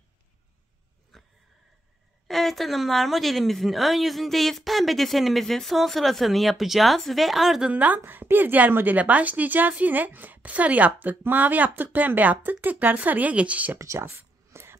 Evet hanımlar modelimizin ön yüzündeyiz. Pembe desenimizin son sırasını yapacağız ve ardından bir diğer modele başlayacağız. Yine sarı yaptık, mavi yaptık, pembe yaptık. Tekrar sarıya geçiş yapacağız.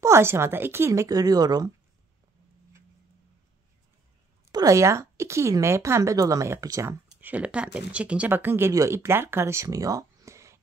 Bu aşamada iki ilmek örüyorum. Buraya iki ilmeğe pembe dolama yapacağım. Şöyle pembemi çekince bakın geliyor ipler karışmıyor.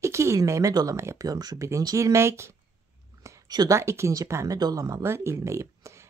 İki ilmeğime dolama yapıyorum şu birinci ilmek. Şu da ikinci pembe dolamalı ilmeğim.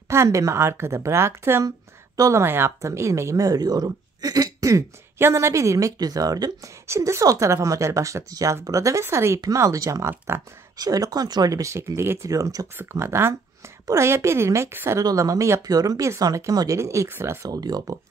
Pembemi arkada bıraktım. Dolama yaptım. ilmeğimi örüyorum. Yanına bir ilmek düz ördüm. Şimdi sol tarafa model başlatacağız burada ve sarı ipimi alacağım alttan. Şöyle kontrollü bir şekilde getiriyorum çok sıkmadan. Buraya bir ilmek sarı dolamamı yapıyorum. Bir sonraki modelin ilk sırası oluyor bu.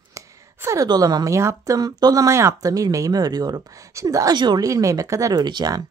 Sarı dolamamı yaptım. Dolama yaptım. ilmeğimi örüyorum. Şimdi ajurlu ilmeğime kadar öreceğim.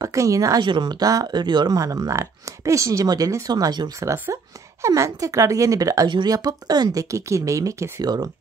Bakın yine ajurumu da örüyorum hanımlar. Beşinci modelin son ajur sırası. Hemen tekrar yeni bir ajur yapıp öndeki iki ilmeğimi kesiyorum.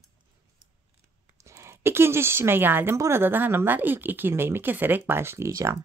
İkinci şişime geldim. Burada da hanımlar ilk iki ilmeğimi keserek başlayacağım.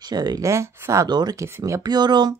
Şöyle sağa doğru kesim yapıyorum.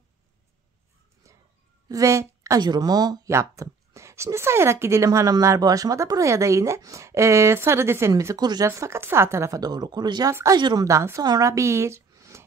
Ve ajurumu yaptım. Şimdi sayarak gidelim hanımlar bu aşamada. Buraya da yine e, sarı desenimizi kuracağız. Fakat sağ tarafa doğru kuracağız. Ajurumdan sonra 1,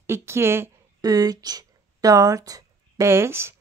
2, 3, 4, 5,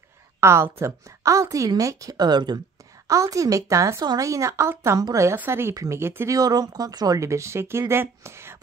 6. 6 ilmek ördüm. 6 ilmekten sonra yine alttan buraya sarı ipimi getiriyorum kontrollü bir şekilde.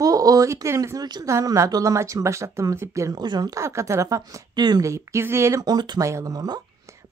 Bu o, iplerimizin ucunu da hanımlar dolama için başlattığımız iplerin ucunu da arka tarafa düğümleyip gizleyelim unutmayalım onu.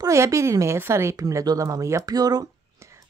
Buraya bir ilmeğe sarı ipimle dolamamı yapıyorum.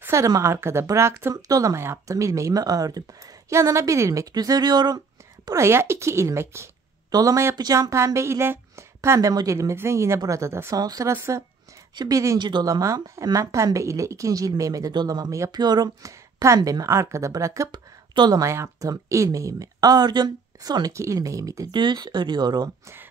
Sarımı arkada bıraktım dolama yaptım ilmeğimi ördüm. Yanına bir ilmek düz örüyorum. Buraya iki ilmek dolama yapacağım pembe ile. Pembe modelimizin yine burada da son sırası. Şu birinci dolamam hemen pembe ile ikinci ilmeğime de dolamamı yapıyorum. Pembemi arkada bırakıp dolama yaptım. ilmeğimi ördüm. Son iki ilmeğimi de düz örüyorum.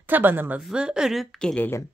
Tabanımızı örüp gelelim.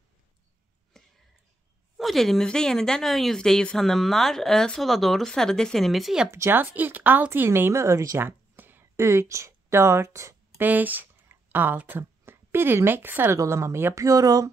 Modelimizde yeniden ön yüzdeyiz hanımlar. Ee, sola doğru sarı desenimizi yapacağız. İlk 6 ilmeğimi öreceğim. 3, 4, 5, 6. Bir ilmek sarı dolamamı yapıyorum.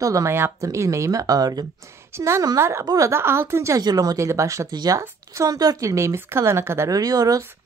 Dolama yaptım ilmeğimi ördüm. Şimdi hanımlar burada 6. ajurla modeli başlatacağız. Son 4 ilmeğimiz kalana kadar örüyoruz.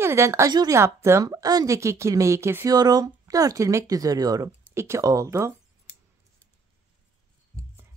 Yeniden ajur yaptım. Öndeki 2 ilmeği kesiyorum. 4 ilmek düz örüyorum. 2 oldu.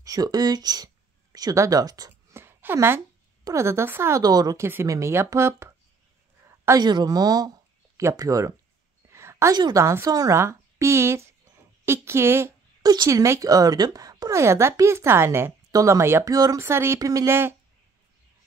Şu 3, şu da 4. Hemen burada da sağa doğru kesimimi yapıp ajurumu yapıyorum. Ajurdan sonra 1, 2, 3 ilmek ördüm. Buraya da bir tane dolama yapıyorum sarı ipim ile.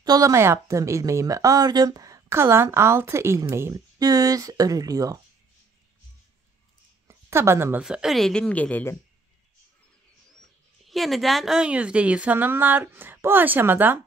Dolama yaptığım ilmeğimi ördüm. Kalan 6 ilmeğim düz örülüyor. Tabanımızı örelim gelelim. Yeniden ön yüzdeyiz hanımlar. Bu aşamada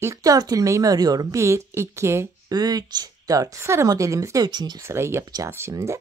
ilk 4 ilmeğimi örüyorum. 1, 2, 3, 4. Sarı modelimizde 3. sırayı yapacağız şimdi.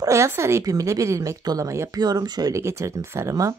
Buraya sarı ipim ile bir ilmek dolama yapıyorum. Şöyle getirdim sarımı.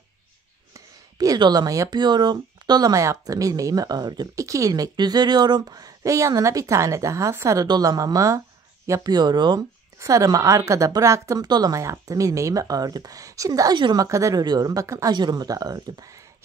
Bir dolama yapıyorum. Dolama yaptığım ilmeğimi ördüm. 2 ilmek düz örüyorum ve yanına bir tane daha sarı dolamamı yapıyorum. Sarımı arkada bıraktım. Dolama yaptım. ilmeğimi ördüm. Şimdi ajuruma kadar örüyorum. Bakın ajurumu da ördüm.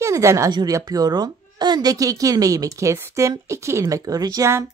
Yeniden ajur yapıyorum. Öndeki iki ilmeğimi kestim. 2 ilmek öreceğim.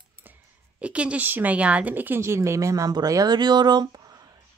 İkinci şişime geldim. İkinci ilmeğimi hemen buraya örüyorum.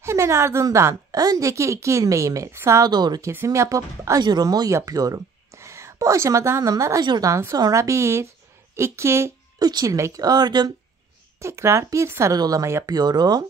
Hemen ardından öndeki iki ilmeğimi sağa doğru kesim yapıp ajurumu yapıyorum. Bu aşamada hanımlar ajurdan sonra 1, 2, 3 ilmek ördüm. Tekrar bir sarı dolama yapıyorum.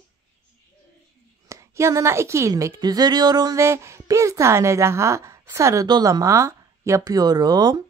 Yanına iki ilmek düz örüyorum ve bir tane daha sarı dolama yapıyorum.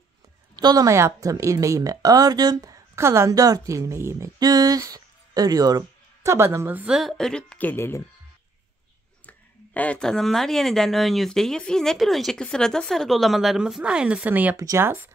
Dolama yaptım ilmeğimi ördüm. Kalan dört ilmeğimi düz örüyorum. Tabanımızı örüp gelelim. Evet hanımlar yeniden ön yüzdeyiz. Yine bir önceki sırada sarı dolamalarımızın aynısını yapacağız.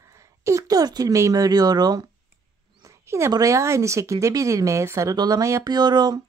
İlk dört ilmeğimi örüyorum. Yine buraya aynı şekilde bir ilmeğe sarı dolama yapıyorum.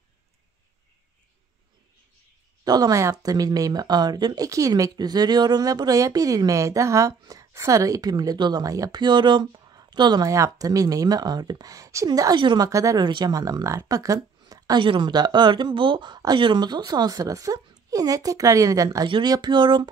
Dolama yaptığım ilmeğimi ördüm. 2 ilmek düz örüyorum ve buraya bir ilmeğe daha sarı ipimle dolama yapıyorum. Dolama yaptığım ilmeğimi ördüm. Şimdi ajuruma kadar öreceğim hanımlar. Bakın ajurumu da ördüm. Bu ajurumuzun son sırası. Yine tekrar yeniden ajur yapıyorum.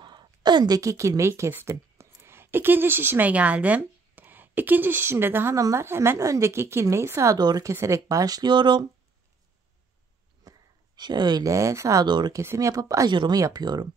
Öndeki ilmeği kestim. İkinci şişime geldim. İkinci şişimde de hanımlar hemen öndeki ilmeği sağa doğru keserek başlıyorum. Şöyle sağa doğru kesim yapıp ajurumu yapıyorum.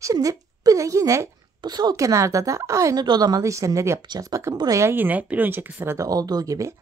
Şimdi bir yine bu sol kenarda da aynı dolamalı işlemleri yapacağız. Bakın buraya yine bir önceki sırada olduğu gibi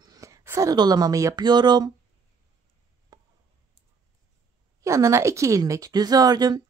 sarı dolamamı yapıyorum. Yanına iki ilmek düz ördüm.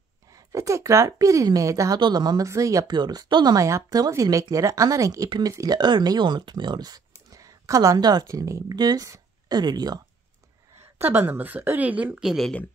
Ve tekrar bir ilmeğe daha dolamamızı yapıyoruz. Dolama yaptığımız ilmekleri ana renk ipimiz ile örmeyi unutmuyoruz. Kalan dört ilmeğim düz örülüyor. Tabanımızı örelim gelelim.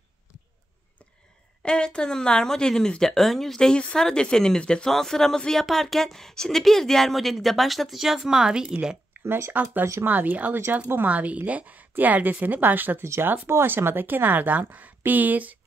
Evet hanımlar modelimizde ön yüzdeyiz. Sarı desenimizde son sıramızı yaparken şimdi bir diğer modeli de başlatacağız mavi ile. Hemen alttan şu maviyi alacağız. Bu mavi ile diğer deseni başlatacağız. Bu aşamada kenardan 1,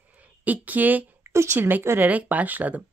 2, 3 ilmek örerek başladım.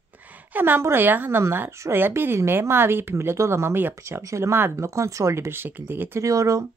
Hemen buraya hanımlar şuraya bir ilmeğe mavi ipim ile dolamamı yapacağım. Şöyle mavimi kontrollü bir şekilde getiriyorum.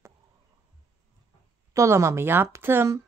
Dolamamı yaptım.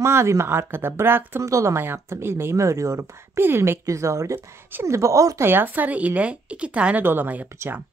Mavimi arkada bıraktım. Dolama yaptım. ilmeğimi örüyorum. Bir ilmek düz ördüm. Şimdi bu ortaya sarı ile iki tane dolama yapacağım.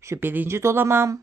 Şu birinci dolamam.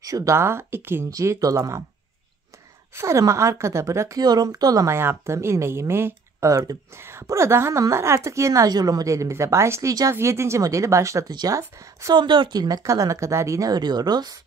Şu da ikinci dolamam. Sarımı arkada bırakıyorum. Dolama yaptığım ilmeğimi ördüm. Burada hanımlar artık yeni ajurlu modelimize başlayacağız. Yedinci modeli başlatacağız. Son dört ilmek kalana kadar yine örüyoruz.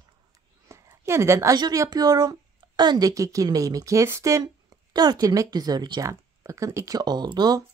Yeniden ajur yapıyorum. Öndeki iki ilmeğimi kestim. 4 ilmek düz öreceğim. Bakın 2 oldu.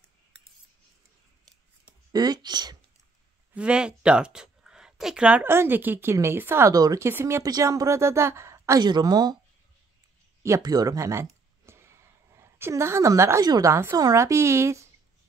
3 ve 4. Tekrar öndeki iki ilmeği sağa doğru kesim yapacağım. Burada da ajurumu yapıyorum hemen. Şimdi hanımlar ajurdan sonra 1,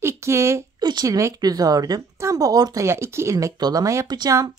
2, 3 ilmek düz ördüm. Tam bu ortaya 2 ilmek dolama yapacağım.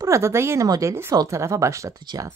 Burada da yeni modeli sol tarafa başlatacağız.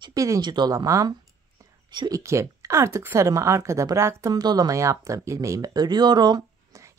Şu birinci dolamam. Şu iki. Artık sarımı arkada bıraktım. Dolama yaptım. ilmeğimi örüyorum.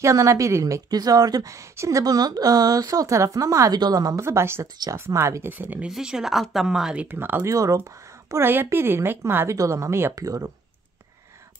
Yanına bir ilmek düz ördüm. Şimdi bunun e, sol tarafına mavi dolamamızı başlatacağız. Mavi desenimizi. Şöyle alttan mavi ipimi alıyorum. Buraya bir ilmek mavi dolamamı yapıyorum.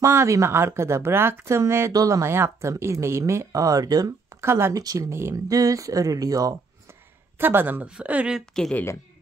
Mavimi arkada bıraktım ve dolama yaptım. ilmeğimi ördüm. Kalan 3 ilmeğim düz örülüyor. Tabanımızı örüp gelelim.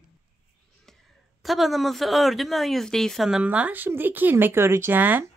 Tabanımızı ördüm ön yüzdeyiz hanımlar. Şimdi iki ilmek öreceğim.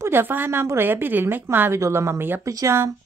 Bu defa hemen buraya bir ilmek mavi dolamamı yapacağım.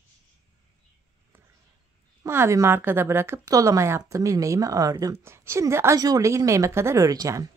Mavi arkada bırakıp dolama yaptım. ilmeğimi ördüm. Şimdi ajurlu ilmeğime kadar öreceğim.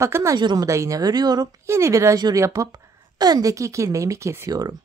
Bakın ajurumu da yine örüyorum. Yeni bir ajur yapıp öndeki iki ilmeğimi kesiyorum.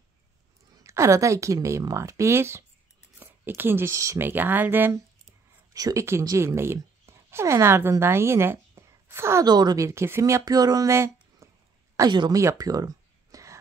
Arada iki ilmeğim var. Bir, ikinci şişime geldim. Şu ikinci ilmeğim. Hemen ardından yine sağa doğru bir kesim yapıyorum ve ajurumu yapıyorum.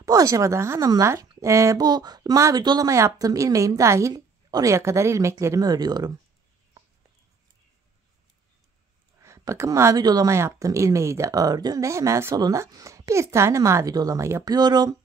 Bu aşamada hanımlar e, bu mavi dolama yaptığım ilmeğim dahil oraya kadar ilmeklerimi örüyorum. Bakın mavi dolama yaptım ilmeği de ördüm ve hemen soluna bir tane mavi dolama yapıyorum.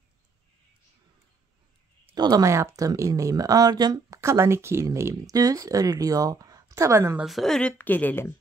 Dolama yaptığım ilmeğimi ördüm. Kalan iki ilmeğim düz örülüyor. Tabanımızı örüp gelelim.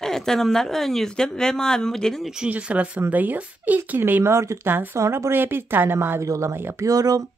Evet hanımlar ön yüzde ve mavi modelin 3. sırasındayız. İlk ilmeğimi ördükten sonra buraya bir tane mavi dolama yapıyorum.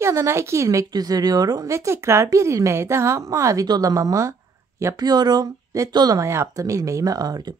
Yanına iki ilmek düz örüyorum ve tekrar bir ilmeğe daha mavi dolamamı yapıyorum ve dolama yaptım ilmeğimi ördüm.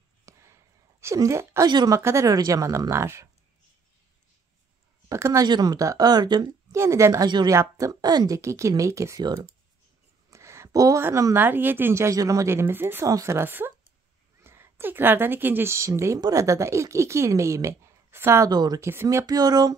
Şimdi ajuruma kadar öreceğim hanımlar. Bakın ajurumu da ördüm. Yeniden ajur yaptım. Öndeki ilmeği kesiyorum. Bu hanımlar 7. ajurlu modelimizin son sırası. Tekrardan ikinci şişimdeyim. Burada da ilk iki ilmeğimi sağa doğru kesim yapıyorum.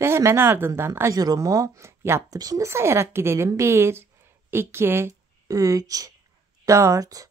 Ve hemen ardından ajurumu yaptım. Şimdi sayarak gidelim. 1, 2, 3, 4,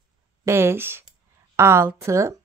5, 6,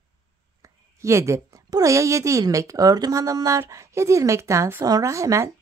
7. Buraya 7 ilmek ördüm hanımlar. 7 ilmekten sonra hemen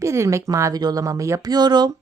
bir ilmek mavi dolamamı yapıyorum.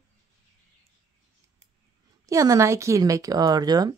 Yanına 2 ilmek ördüm.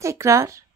Tekrar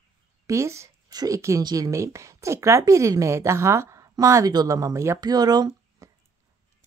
bir şu ikinci ilmeğim. Tekrar bir ilmeğe daha mavi dolamamı yapıyorum.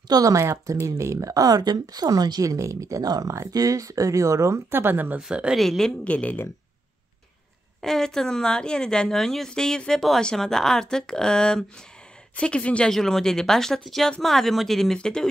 Dolama yaptım ilmeğimi ördüm. Sonuncu ilmeğimi de normal düz örüyorum. Tabanımızı örelim gelelim. Evet hanımlar yeniden ön yüzdeyiz ve bu aşamada artık e, 8. ajurlu modeli başlatacağız. Mavi modelimizde de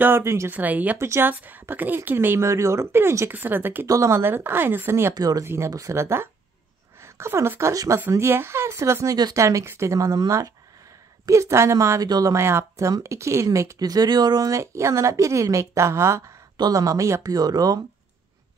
4. sırayı yapacağız. Bakın ilk ilmeğimi örüyorum. Bir önceki sıradaki dolamaların aynısını yapıyoruz yine bu sırada. Kafanız karışmasın diye her sırasını göstermek istedim hanımlar. Bir tane mavi dolama yaptım. 2 ilmek düz örüyorum ve yanına bir ilmek daha dolamamı yapıyorum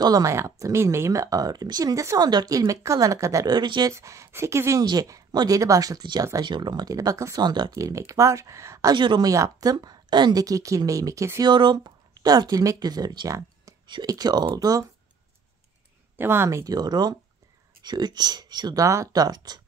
dolama yaptım. ilmeğimi ördüm. Şimdi son 4 ilmek kalana kadar öreceğiz. 8. modeli başlatacağız ajurlu modeli. Bakın son 4 ilmek var. Ajurumu yaptım. Öndeki 2 ilmeğimi kesiyorum. 4 ilmek düz öreceğim. Şu 2 oldu. Devam ediyorum. Şu 3, şu da 4.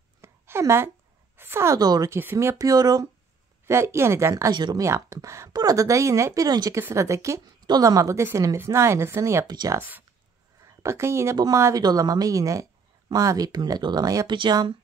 Hemen sağa doğru kesim yapıyorum ve yeniden ajurumu yaptım. Burada da yine bir önceki sıradaki dolamalı desenimizin aynısını yapacağız. Bakın yine bu mavi dolamamı yine mavi ipimle dolama yapacağım.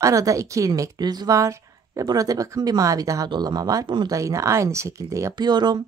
Arada iki ilmek düz var. Ve burada bakın bir mavi daha dolama var. Bunu da yine aynı şekilde yapıyorum.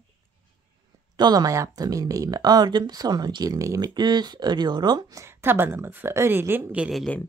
Dolama yaptım ilmeğimi ördüm. Sonuncu ilmeğimi düz örüyorum. Tabanımızı örelim gelelim.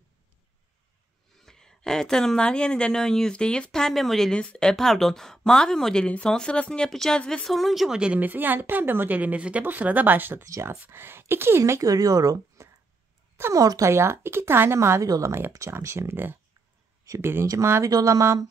Evet hanımlar yeniden ön yüzdeyiz. Pembe modelin e, pardon mavi modelin son sırasını yapacağız ve sonuncu modelimizi yani pembe modelimizi de bu sırada başlatacağız. İki ilmek örüyorum. Tam ortaya iki tane mavi dolama yapacağım şimdi. Şu birinci mavi dolamam.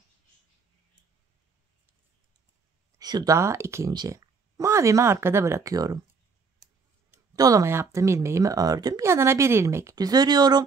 Şu da ikinci. Mavimi arkada bırakıyorum. Dolama yaptım ilmeğimi ördüm. Yanına bir ilmek düz örüyorum.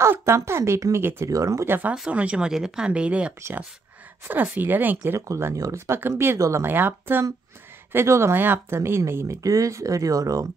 Alttan pembe ipimi getiriyorum. Bu defa sonuncu modeli pembe ile yapacağız. Sırasıyla renkleri kullanıyoruz. Bakın bir dolama yaptım. Ve dolama yaptığım ilmeğimi düz örüyorum.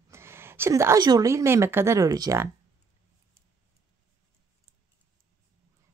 Şimdi ajurlu ilmeğime kadar öreceğim.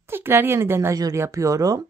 Tekrar yeniden ajur yapıyorum.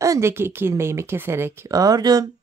Öndeki iki ilmeğimi keserek ördüm.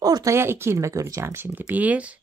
Ortaya iki ilmek öreceğim şimdi. Bir.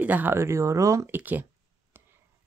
Bir daha örüyorum. iki.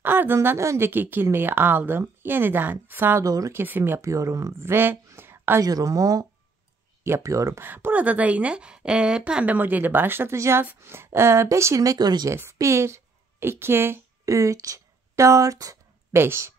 Ardından öndeki iki ilmeği aldım. Yeniden sağa doğru kesim yapıyorum ve ajurumu yapıyorum. Burada da yine e, pembe modeli başlatacağız. 5 e, ilmek öreceğiz. 1, 2, 3, 4, 5.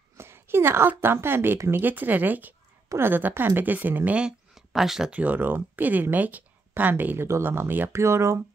Yine alttan pembe ipimi getirerek burada da pembe desenimi başlatıyorum. Bir ilmek pembe ile dolamamı yapıyorum.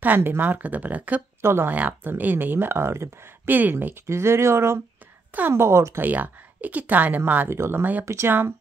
Pembemi arkada bırakıp dolama yaptığım ilmeğimi ördüm. Bir ilmek düz örüyorum. Tam bu ortaya iki tane mavi dolama yapacağım.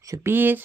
Şu bir,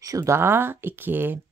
şu da iki.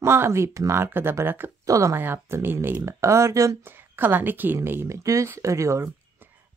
Mavi ipimi arkada bırakıp dolama yaptım ilmeğimi ördüm. Kalan iki ilmeğimi düz örüyorum.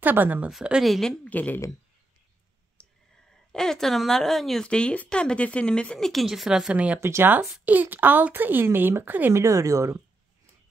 Tabanımızı örelim gelelim. Evet hanımlar ön yüzdeyiz. Pembe desenimizin ikinci sırasını yapacağız. İlk 6 ilmeğimi krem ile örüyorum.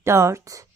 4,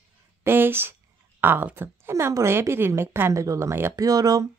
5, 6. Hemen buraya bir ilmek pembe dolama yapıyorum.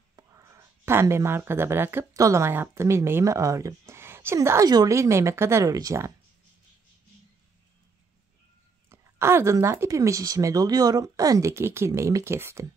Pembemi arkada bırakıp dolama yaptım. ilmeğimi ördüm. Şimdi ajurlu ilmeğime kadar öreceğim. Ardından ipimi şişime doluyorum. Öndeki iki ilmeğimi kestim.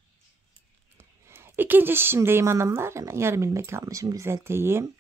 İkinci şişimdeyim hanımlar. Hemen yarım ilmek almışım düzelteyim.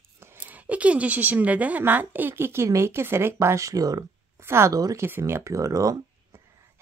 İkinci şişimde de hemen ilk iki ilmeği keserek başlıyorum. Sağa doğru kesim yapıyorum.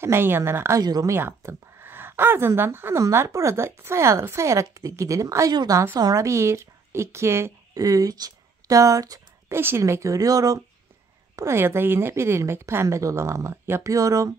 Hemen yanına ajurumu yaptım. Ardından hanımlar burada sayar, sayarak gidelim. Ajurdan sonra 1, 2, 3, 4, 5 ilmek örüyorum. Buraya da yine bir ilmek pembe dolamamı yapıyorum.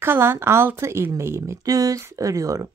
Kalan 6 ilmeğimi düz örüyorum.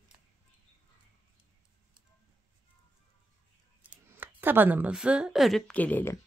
tabanımızı örüp gelelim.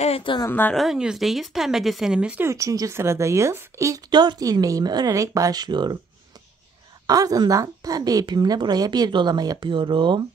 Evet hanımlar ön yüzdeyiz. Pembe desenimizde 3. sıradayız. İlk 4 ilmeğimi örerek başlıyorum. Ardından pembe ipimle buraya bir dolama yapıyorum.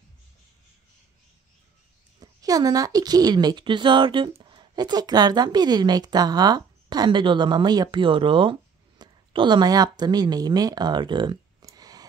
Yanına iki ilmek düz ördüm ve tekrardan bir ilmek daha pembe dolamamı yapıyorum. Dolama yaptım ilmeğimi ördüm.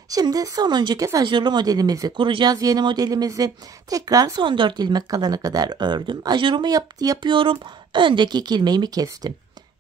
Şimdi sonuncu kez ajurlu modelimizi kuracağız. Yeni modelimizi tekrar son 4 ilmek kalana kadar ördüm. Ajurumu yap yapıyorum. Öndeki 2 ilmeğimi kestim.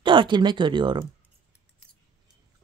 4 ilmek örüyorum.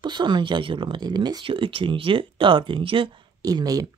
Bu sonuncu ajurlu modelimiz. Şu üçüncü, dördüncü ilmeğim.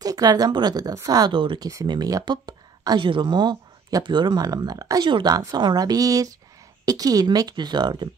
Tekrardan burada da sağa doğru kesimimi yapıp ajurumu yapıyorum hanımlar. Ajurdan sonra bir, iki ilmek düz ördüm.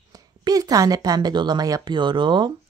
Bir tane pembe dolama yapıyorum.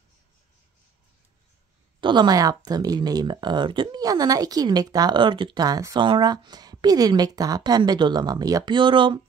Dolama yaptığım ilmeğimi ördüm. Yanına iki ilmek daha ördükten sonra bir ilmek daha pembe dolamamı yapıyorum.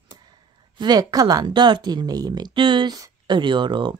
Ve kalan dört ilmeğimi düz örüyorum.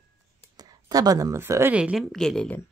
Tabanımızı örelim gelelim.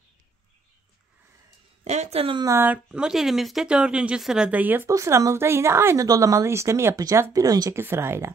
Evet hanımlar modelimizde dördüncü sıradayız. Bu sıramızda yine aynı dolamalı işlemi yapacağız bir önceki sırayla.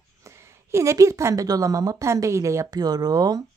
Yine bir pembe dolamamı pembe ile yapıyorum.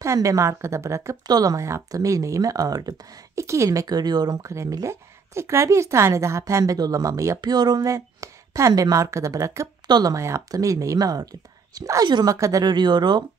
Pembemi arkada bırakıp dolama yaptım. ilmeğimi ördüm. 2 ilmek örüyorum krem ile. Tekrar bir tane daha pembe dolamamı yapıyorum ve pembemi arkada bırakıp dolama yaptım. ilmeğimi ördüm. Şimdi ajuruma kadar örüyorum.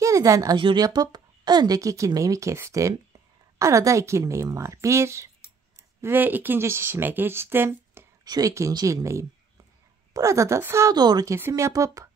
Yeniden ajur yapıp öndeki iki ilmeğimi kestim. Arada iki ilmeğim var. Bir ve ikinci şişime geçtim. Şu ikinci ilmeğim. Burada da sağa doğru kesim yapıp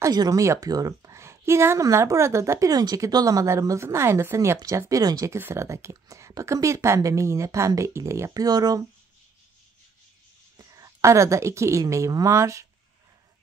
ajurumu yapıyorum. Yine hanımlar burada da bir önceki dolamalarımızın aynısını yapacağız. Bir önceki sıradaki. Bakın bir pembemi yine pembe ile yapıyorum. Arada iki ilmeğim var.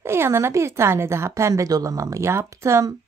Ve yanına bir tane daha pembe dolamamı yaptım.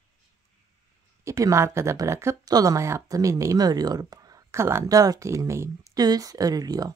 İpimi arkada bırakıp dolama yaptım. ilmeğimi örüyorum. Kalan dört ilmeğim düz örülüyor.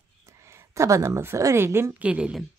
Tabanımızı örelim gelelim.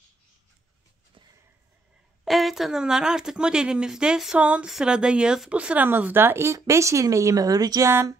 Evet hanımlar artık modelimizde son sıradayız. Bu sıramızda ilk 5 ilmeğimi öreceğim.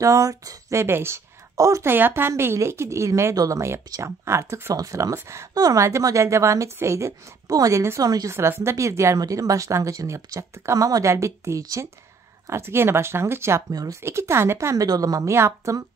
4 ve 5. Ortaya pembe ile 2 ilmeğe dolama yapacağım. Artık son sıramız. Normalde model devam etseydi bu modelin sonuncu sırasında bir diğer modelin başlangıcını yapacaktık. Ama model bittiği için artık yeni başlangıç yapmıyoruz. 2 tane pembe dolamamı yaptım.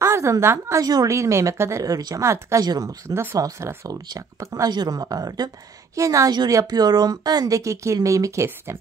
Ardından ajurlu ilmeğime kadar öreceğim. Artık ajurumuzun da son sırası olacak. Bakın ajurumu ördüm. Yeni ajur yapıyorum. Öndeki iki ilmeğimi kestim.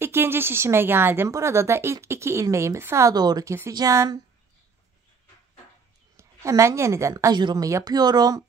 İkinci şişime geldim. Burada da ilk iki ilmeğimi sağa doğru keseceğim. Hemen yeniden ajurumu yapıyorum.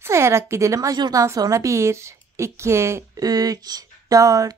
Sayarak gidelim. Ajurdan sonra 1, 2, 3, 4,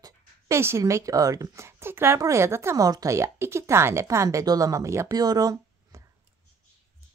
5 ilmek ördüm. Tekrar buraya da tam ortaya iki tane pembe dolamamı yapıyorum.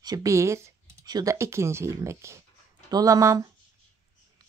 Şu bir, şu da ikinci ilmek. Dolamam.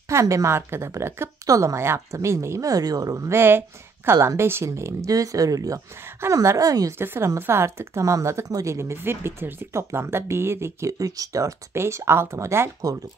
Pembemi arkada bırakıp dolama yaptım. ilmeğimi örüyorum ve kalan 5 ilmeğim düz örülüyor. Hanımlar ön yüzde sıramızı artık tamamladık. Modelimizi bitirdik. Toplamda 1, 2, 3, 4, 5, 6 model kurduk.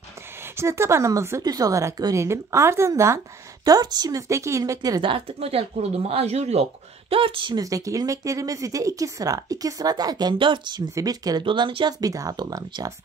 Şimdi tabanımızı düz olarak örelim. Ardından 4 şişimizdeki ilmekleri de artık model kurulumu ajur yok. 4 şişimizdeki ilmeklerimizi de 2 sıra. 2 sıra derken 4 şişimizi bir kere dolanacağız bir daha dolanacağız.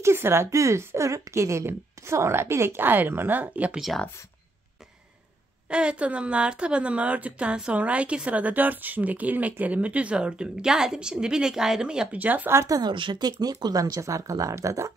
2 sıra düz örüp gelelim. Sonra bilek ayrımını yapacağız. Evet hanımlar tabanımı ördükten sonra iki sırada dört şişimdeki ilmeklerimi düz ördüm. Geldim şimdi bilek ayrımı yapacağız. Artan haroşa tekniği kullanacağız arkalarda da.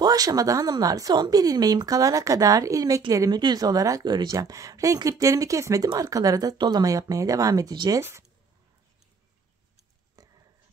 Bu aşamada hanımlar son bir ilmeğim kalana kadar ilmeklerimi düz olarak öreceğim. Renk iplerimi kesmedim. Arkalara da dolama yapmaya devam edeceğiz.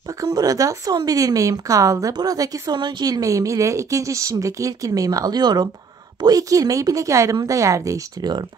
Bakın burada son bir ilmeğim kaldı. Buradaki sonuncu ilmeğim ile ikinci şişimdeki ilk ilmeğimi alıyorum. Bu iki ilmeği bilek ayrımında yer değiştiriyorum.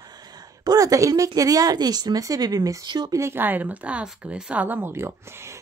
Burada ilmekleri yer değiştirme sebebimiz şu bilek ayrımı daha sıkı ve sağlam oluyor.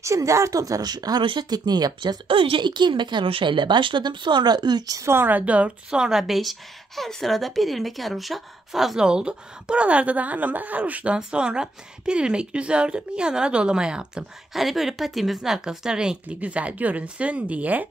Şimdi Erton haroşa tekniği yapacağız. Önce 2 ilmek haroşa ile başladım. Sonra 3, sonra 4, sonra 5. Her sırada bir ilmek haroşa fazla oldu. Buralarda da hanımlar haroşadan sonra bir ilmek düz ördüm. Yanına dolama yaptım. Hani böyle patimizin arkasında renkli güzel görünsün diye.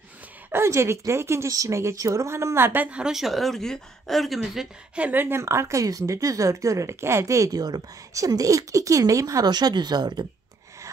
Öncelikle ikinci şişime geçiyorum. Hanımlar ben haroşa örgüyü örgümüzün hem ön hem arka yüzünde düz örgü örerek elde ediyorum. Şimdi ilk iki ilmeğim haroşa düz ördüm.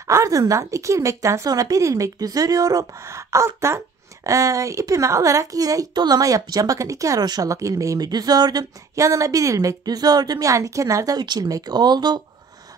Ardından iki ilmekten sonra bir ilmek düz örüyorum. Alttan e, ipimi alarak yine dolama yapacağım. Bakın iki haroşalık ilmeğimi düz ördüm. Yanına bir ilmek düz ördüm. Yani kenarda üç ilmek oldu.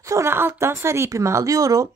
Sonra alttan sarı ipimi alıyorum.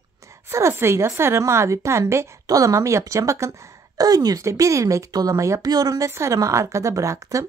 Sırasıyla sarı, mavi, pembe dolamamı yapacağım. Bakın ön yüzde bir ilmek dolama yapıyorum ve sarımı arkada bıraktım.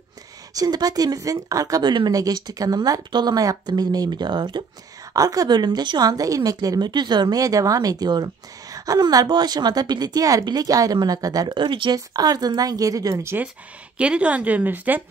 Şimdi patiğimizin arka bölümüne geçtik hanımlar. Dolama yaptım ilmeğimi de ördüm. Arka bölümde şu anda ilmeklerimi düz örmeye devam ediyorum. Hanımlar bu aşamada bir diğer bilek ayrımına kadar öreceğiz. Ardından geri döneceğiz. Geri döndüğümüzde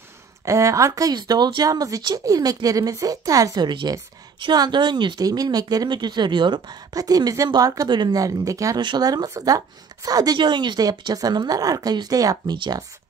e, arka yüzde olacağımız için ilmeklerimizi ters öreceğiz. Şu anda ön yüzdeyim. ilmeklerimi düz örüyorum. Patiğimizin bu arka bölümlerindeki haroşalarımızı da sadece ön yüzde yapacağız hanımlar. Arka yüzde yapmayacağız.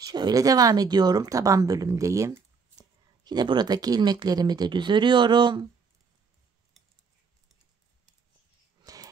Şöyle devam ediyorum. Taban bölümdeyim. Yine buradaki ilmeklerimi de düz örüyorum.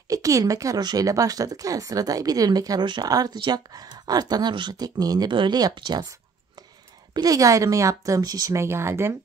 İki ilmek haroşa ile başladık. Her sırada bir ilmek haroşa artacak. Artan haroşa tekniğini böyle yapacağız. Bilek ayrımı yaptığım şişime geldim.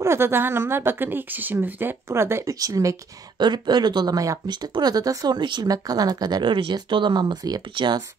Burada da hanımlar bakın ilk şişimizde burada 3 ilmek örüp öyle dolama yapmıştık. Burada da son 3 ilmek kalana kadar öreceğiz. Dolamamızı yapacağız.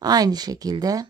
Aynı şekilde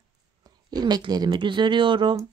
ilmeklerimi düz örüyorum.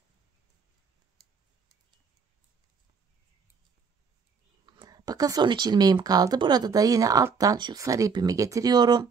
Bakın son 3 ilmeğim kaldı. Burada da yine alttan şu sarı ipimi getiriyorum.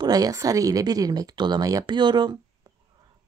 Buraya sarı ile bir ilmek dolama yapıyorum.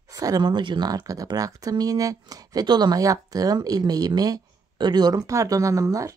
Sarımın ucunu arkada bıraktım yine ve dolama yaptığım ilmeğimi örüyorum. Pardon hanımlar.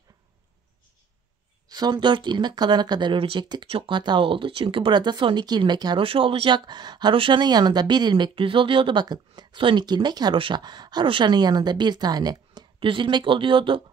Son 4 ilmek kalana kadar örecektik. Çok hata oldu. Çünkü burada son 2 ilmek haroşa olacak. Haroşanın yanında bir ilmek düz oluyordu. Bakın son 2 ilmek haroşa. Haroşanın yanında bir tane düz ilmek oluyordu.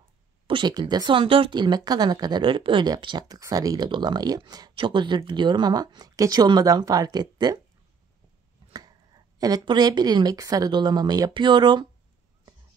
Bu şekilde son 4 ilmek kalana kadar örüp öyle yapacaktık sarı ile dolamayı. Çok özür diliyorum ama geç olmadan fark ettim. Evet buraya bir ilmek sarı dolamamı yapıyorum.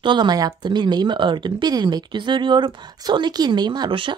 Dolama yaptım ilmeğimi ördüm. Bir ilmek düz örüyorum. Son iki ilmeğim haroşa.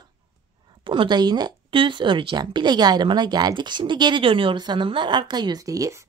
Bunu da yine düz öreceğim. Bilek ayrımına geldik. Şimdi geri dönüyoruz hanımlar. Arka yüzdeyiz.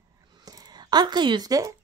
Arka yüzde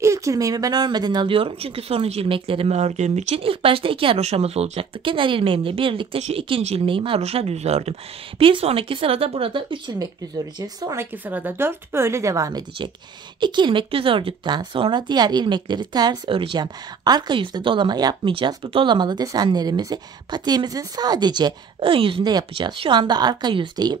İlk ilmeğimi ben örmeden alıyorum çünkü sonuncu ilmeklerimi ördüğüm için ilk başta iki haroşamız olacaktı. Kenar ilmeğimle birlikte şu ikinci ilmeğimi haroşa düz ördüm. Bir sonraki sırada burada üç ilmek düz öreceğiz. Sonraki sırada dört böyle devam edecek. İki ilmek düz ördükten sonra diğer ilmekleri ters öreceğim. Arka yüzde dolama yapmayacağız. Bu dolamalı desenlerimizi patiğimizin sadece ön yüzünde yapacağız. Şu anda arka yüzdeyim.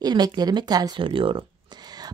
İlmeklerimi ters örüyorum.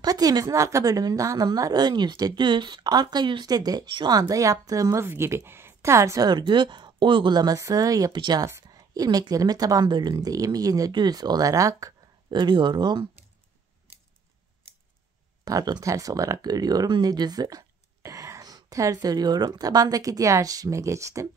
Patiğimizin arka bölümünde hanımlar ön yüzde düz, arka yüzde de şu anda yaptığımız gibi ters örgü uygulaması yapacağız. İlmeklerimi taban bölümdeyim. Yine düz olarak örüyorum. Pardon ters olarak örüyorum. Ne düzü? ters örüyorum. Tabandaki diğer şişime geçtim.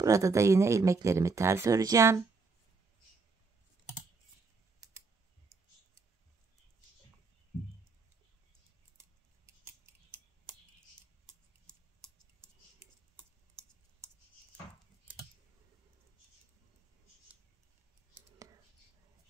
Burada da yine ilmeklerimi ters öreceğim.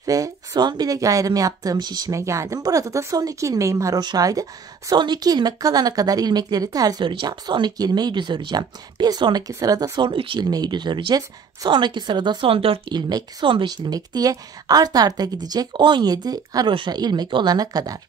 Ve son bilek ayrımı yaptığım şişime geldim. Burada da son iki ilmeğim haroşaydı. Son iki ilmek kalana kadar ilmekleri ters öreceğim. Son iki ilmeği düz öreceğim. Bir sonraki sırada son üç ilmeği düz öreceğiz. Sonraki sırada son dört ilmek, son beş ilmek diye art arta gidecek 17 haroşa ilmek olana kadar.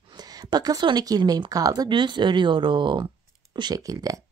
Bakın son iki ilmeğim kaldı. Düz örüyorum. Bu şekilde.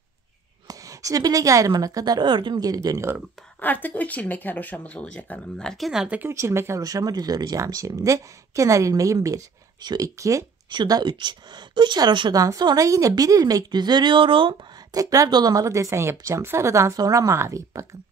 Şimdi bilek ayrımına kadar ördüm geri dönüyorum. Artık 3 ilmek haroşamız olacak hanımlar. Kenardaki 3 ilmek haroşamı düz öreceğim şimdi. Kenar ilmeğim 1. Şu 2. Şu da 3. 3 haroşadan sonra yine 1 ilmek düz örüyorum. Tekrar dolamalı desen yapacağım. Sarıdan sonra mavi. Bakın.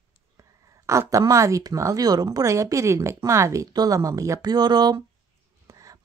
Alttan mavi ipimi alıyorum. Buraya bir ilmek mavi dolamamı yapıyorum.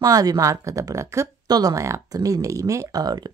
Mavimi arkada bırakıp dolama yaptım. ilmeğimi ördüm.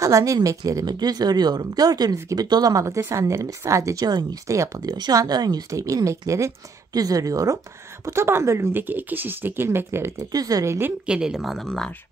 Kalan ilmeklerimi düz örüyorum. Gördüğünüz gibi dolamalı desenlerimiz sadece ön yüzde yapılıyor. Şu an ön yüzdeyim. ilmekleri düz örüyorum. Bu taban bölümündeki iki şişteki ilmekleri de düz örelim. Gelelim hanımlar.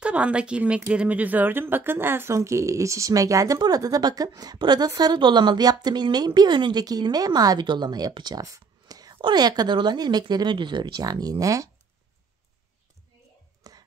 Tabandaki ilmeklerimi düz ördüm. Bakın en sonki şişime geldim. Burada da bakın burada sarı dolamalı yaptığım ilmeğin bir önündeki ilmeğe mavi dolama yapacağız. Oraya kadar olan ilmeklerimi düz öreceğim yine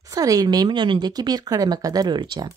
sarı ilmeğimin önündeki bir kreme kadar öreceğim.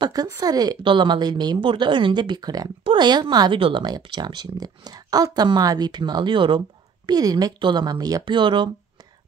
Bakın sarı dolamalı ilmeğim burada önünde bir krem. Buraya mavi dolama yapacağım şimdi. Alttan mavi ipimi alıyorum. Bir ilmek dolamamı yapıyorum.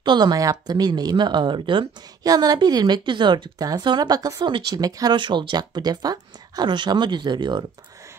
Dolama yaptım ilmeğimi ördüm. Yanına bir ilmek düz ördükten sonra bakın son üç ilmek haroş olacak bu defa. Haroşamı düz örüyorum.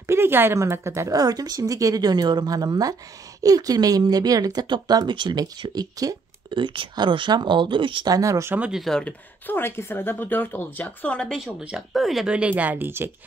Bilek ayrımına kadar ördüm. Şimdi geri dönüyorum hanımlar. İlk ilmeğimle birlikte toplam 3 ilmek. Şu 2, 3 haroşam oldu. 3 tane haroşamı düz ördüm. Sonraki sırada bu 4 olacak. Sonra 5 olacak. Böyle böyle ilerleyecek.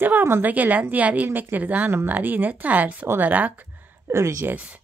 Devamında gelen diğer ilmekleri de hanımlar yine ters olarak öreceğiz.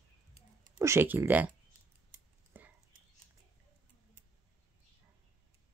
Bu şekilde.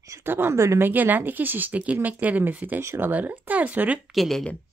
Şu taban bölüme gelen iki şişteki ilmeklerimizi de şuraları ters örüp gelelim.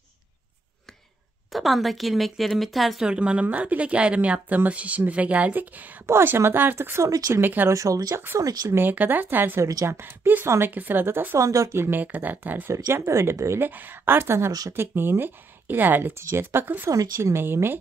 Tabandaki ilmeklerimi ters ördüm hanımlar. Bilek ayrımı yaptığımız şişimize geldik. Bu aşamada artık son 3 ilmek haroş olacak. Son 3 ilmeğe kadar ters öreceğim. Bir sonraki sırada da son 4 ilmeğe kadar ters öreceğim. Böyle böyle artan haroşa tekniğini ilerleteceğiz. Bakın son 3 ilmeğimi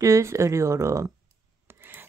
düz örüyorum.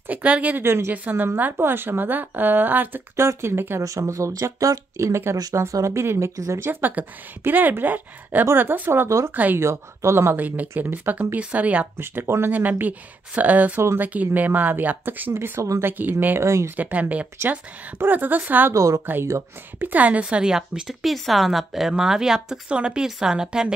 Tekrar geri döneceğiz hanımlar. Bu aşamada e, artık 4 ilmek haroşamız olacak. 4 ilmek haroşadan sonra 1 ilmek düz öreceğiz. Bakın birer birer e, burada sola doğru kayıyor dolamalı ilmeklerimiz. Bakın bir sarı yapmıştık. Onun hemen bir e, solundaki ilmeğe mavi yaptık. Şimdi bir solundaki ilmeğe ön yüzde pembe yapacağız. Burada da sağa doğru kayıyor. Bir tane sarı yapmıştık. Bir sağına mavi yaptık. Sonra bir sağına pembe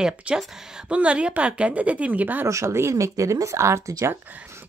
yapacağız. Bunları yaparken de dediğim gibi haroşalı ilmeklerimiz artacak.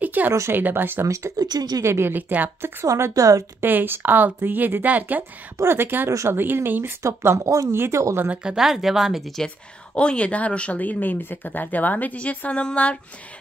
İki haroşa ile başlamıştık. Üçüncü ile birlikte yaptık. Sonra 4, 5, 6, 7 derken buradaki haroşalı ilmeğimiz toplam 17 olana kadar devam edeceğiz. 17 haroşalı ilmeğimize kadar devam edeceğiz hanımlar.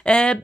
Ee,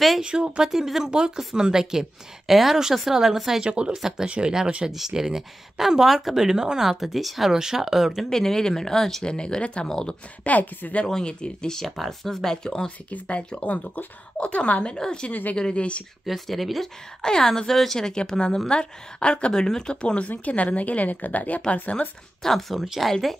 ve şu patiğimizin boy kısmındaki e, haroşa sıralarını sayacak olursak da şöyle haroşa dişlerini. Ben bu arka bölüme 16 diş haroşa ördüm. Benim elimin ölçülerine göre tam oldu. Belki sizler 17 diş yaparsınız. Belki 18, belki 19. O tamamen ölçünüze göre değişiklik gösterebilir. Ayağınızı ölçerek yapın hanımlar. Arka bölümü topuğunuzun kenarına gelene kadar yaparsanız tam sonuç elde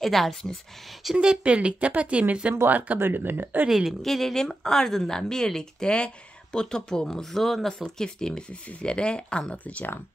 edersiniz. Şimdi hep birlikte patiğimizin bu arka bölümünü örelim gelelim. Ardından birlikte bu topuğumuzu nasıl kestiğimizi sizlere anlatacağım.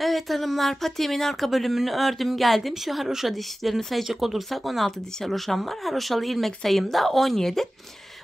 Evet hanımlar patiğimin arka bölümünü ördüm geldim. Şu haroşa dişlerini sayacak olursak 16 diş haroşam var. Haroşalı ilmek sayım da 17.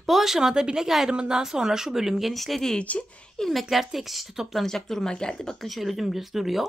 Bu aşamada bilek ayrımından sonra şu bölüm genişlediği için ilmekler tek şişte toplanacak duruma geldi. Bakın şöyle dümdüz duruyor.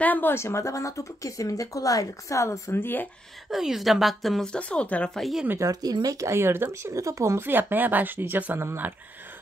Ben bu aşamada bana topuk kesiminde kolaylık sağlasın diye ön yüzden baktığımızda sol tarafa 24 ilmek ayırdım. Şimdi topuğumuzu yapmaya başlayacağız hanımlar.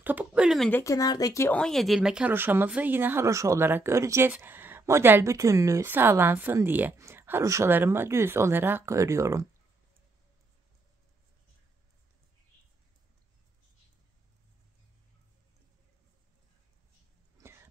Topuk bölümünde kenardaki 17 ilmek haroşamızı yine haroşa olarak öreceğiz. Model bütünlüğü sağlansın diye haroşalarımı düz olarak örüyorum.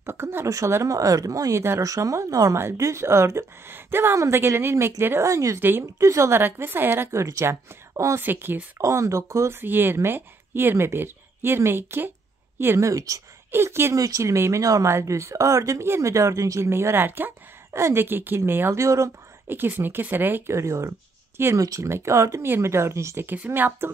Bakın haroşalarımı ördüm. 17 haroşamı normal düz ördüm. Devamında gelen ilmekleri ön yüzdeyim. Düz olarak ve sayarak öreceğim. 18, 19, 20, 21, 22, 23. İlk 23 ilmeğimi normal düz ördüm. 24. ilmeği örerken öndeki iki ilmeği alıyorum. İkisini keserek örüyorum. 23 ilmek ördüm. 24. de kesim yaptım.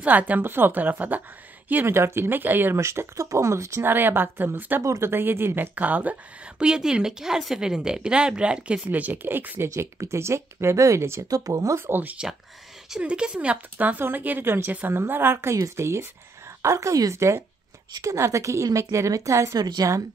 Zaten bu sol tarafa da 24 ilmek ayırmıştık. Topuğumuz için araya baktığımızda burada da 7 ilmek kaldı. Bu 7 ilmek her seferinde birer birer kesilecek, eksilecek, bitecek ve böylece topuğumuz oluşacak. Şimdi kesim yaptıktan sonra geri döneceğiz hanımlar. Arka yüzdeyiz. Arka yüzde şu kenardaki ilmeklerimi ters öreceğim.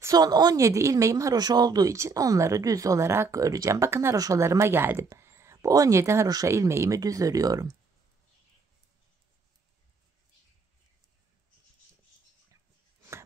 Son 17 ilmeğim haroşa olduğu için onları düz olarak öreceğim. Bakın haroşalarıma geldim. Bu 17 haroşa ilmeğimi düz örüyorum.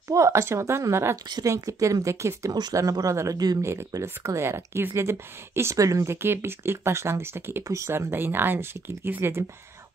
Bu aşamada hanımlar artık şu renkliklerimi de kestim. Uçlarını buralara düğümleyerek böyle sıkılayarak gizledim. İç bölümdeki ilk başlangıçtaki ipuçlarını da yine aynı şekilde gizledim.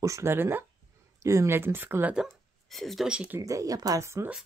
Uçlarını düğümledim sıkıladım. Siz de o şekilde yaparsınız.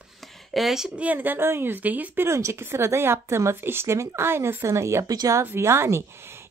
Ee, şimdi yeniden ön yüzdeyiz. Bir önceki sırada yaptığımız işlemin aynısını yapacağız. Yani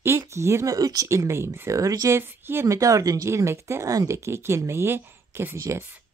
ilk 23 ilmeğimizi öreceğiz. 24. ilmekte öndeki iki ilmeği keseceğiz.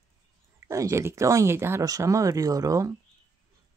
Öncelikle 17 haroşamı örüyorum.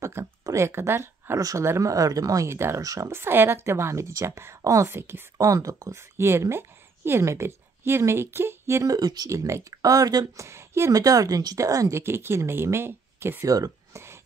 Bakın buraya kadar haroşalarımı ördüm. 17 haroşamı sayarak devam edeceğim. 18, 19, 20, 21, 22, 23 ilmek ördüm. 24. de öndeki iki ilmeğimi kesiyorum.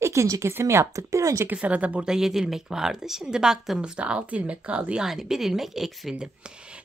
İkinci kesimi yaptık. Bir önceki sırada burada 7 ilmek vardı. Şimdi baktığımızda 6 ilmek kaldı. Yani 1 ilmek eksildi.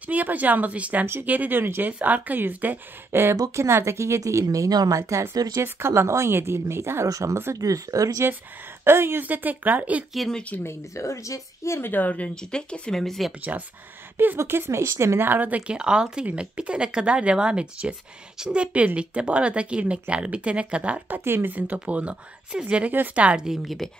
Şimdi yapacağımız işlem şu. Geri döneceğiz. Arka yüzde e, bu kenardaki 7 ilmeği normal ters öreceğiz. Kalan 17 ilmeği de haroşamızı düz öreceğiz. Ön yüzde tekrar ilk 23 ilmeğimizi öreceğiz. 24. de kesimimizi yapacağız. Biz bu kesme işlemine aradaki 6 ilmek bitene kadar devam edeceğiz. Şimdi hep birlikte bu aradaki ilmekler bitene kadar patiğimizin topuğunu sizlere gösterdiğim gibi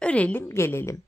örelim gelelim.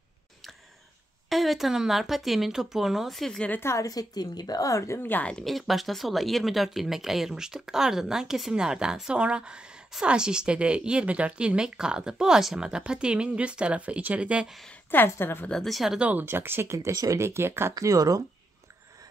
Evet hanımlar patiğimin topuğunu sizlere tarif ettiğim gibi ördüm geldim. İlk başta sola 24 ilmek ayırmıştık. Ardından kesimlerden sonra sağ şişte de 24 ilmek kaldı. Bu aşamada patiğimin düz tarafı içeride ters tarafı da dışarıda olacak şekilde şöyle ikiye katlıyorum.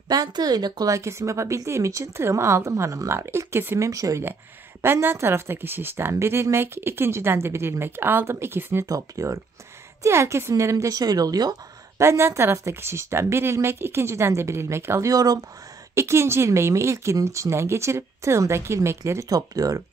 Ben tığ ile kolay kesim yapabildiğim için tığımı aldım hanımlar. İlk kesimim şöyle. Benden taraftaki şişten bir ilmek, ikinciden de bir ilmek aldım. İkisini topluyorum. Diğer kesimlerim de şöyle oluyor. Benden taraftaki şişten bir ilmek, ikinciden de bir ilmek alıyorum. İkinci ilmeğimi ilkinin içinden geçirip tığımdaki ilmekleri topluyorum.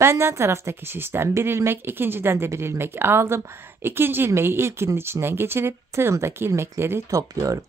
Benden taraftaki şişten bir ilmek, ikinciden de bir ilmek aldım. İkinci ilmeği ilkinin içinden geçirip tığımdaki ilmekleri topluyorum.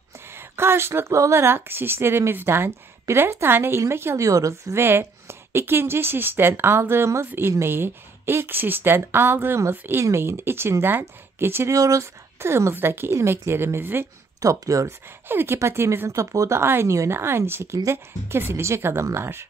Karşılıklı olarak şişlerimizden birer tane ilmek alıyoruz ve ikinci şişten aldığımız ilmeği ilk şişten aldığımız ilmeğin içinden geçiriyoruz tığımızdaki ilmeklerimizi topluyoruz. Her iki patiğimizin topuğu da aynı yöne aynı şekilde kesilecek adımlar.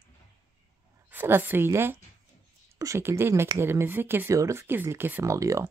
Sırasıyla bu şekilde ilmeklerimizi kesiyoruz. Gizli kesim oluyor.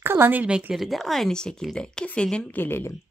Kalan ilmekleri de aynı şekilde keselim gelelim.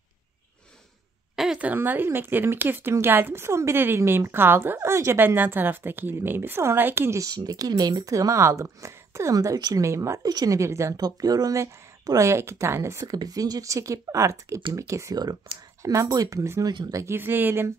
Evet hanımlar ilmeklerimi kestim geldim. Son birer ilmeğim kaldı. Önce benden taraftaki ilmeğimi sonra ikinci şişimdeki ilmeğimi tığıma aldım. Tığımda 3 ilmeğim var. Üçünü birden topluyorum ve Buraya iki tane sıkı bir zincir çekip artık ipimi kesiyorum. Hemen bu ipimizin ucunu da gizleyelim.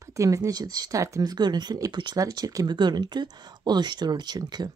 Patiğimizin içi dışı tertemiz görünsün. İpuçları çirkin bir görüntü oluşturur çünkü.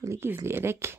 Şöyle gizleyerek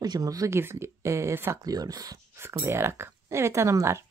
ucumuzu gizli, e, saklıyoruz sıkılayarak. Evet hanımlar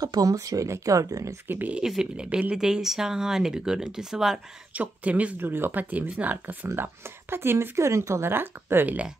topuğumuz şöyle gördüğünüz gibi izi bile belli değil şahane bir görüntüsü var. Çok temiz duruyor patiğimizin arkasında. Patiğimiz görüntü olarak böyle.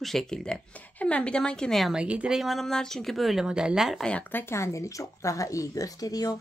Bu şekilde. Hemen bir de makine yağma giydireyim hanımlar. Çünkü böyle modeller ayakta kendini çok daha iyi gösteriyor.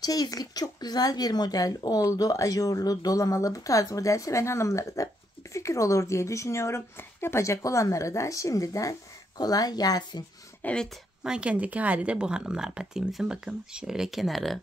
Çeyizlik çok güzel bir model oldu. Ajorlu, dolamalı bu tarz model seven hanımlara da bir fikir olur diye düşünüyorum. Yapacak olanlara da şimdiden kolay gelsin. Evet mankendeki hali de bu hanımlar patiğimizin. Bakın şöyle kenarı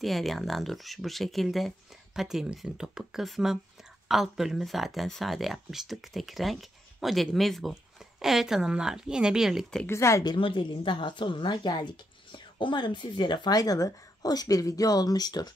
diğer yandan duruşu bu şekilde. Patiğimizin topuk kısmı. Alt bölümü zaten sade yapmıştık. Tek renk. Modelimiz bu. Evet hanımlar yine birlikte güzel bir modelin daha sonuna geldik. Umarım sizlere faydalı, hoş bir video olmuştur.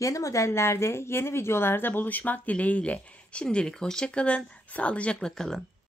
Yeni modellerde, yeni videolarda buluşmak dileğiyle. Şimdilik hoşçakalın, sağlıcakla kalın.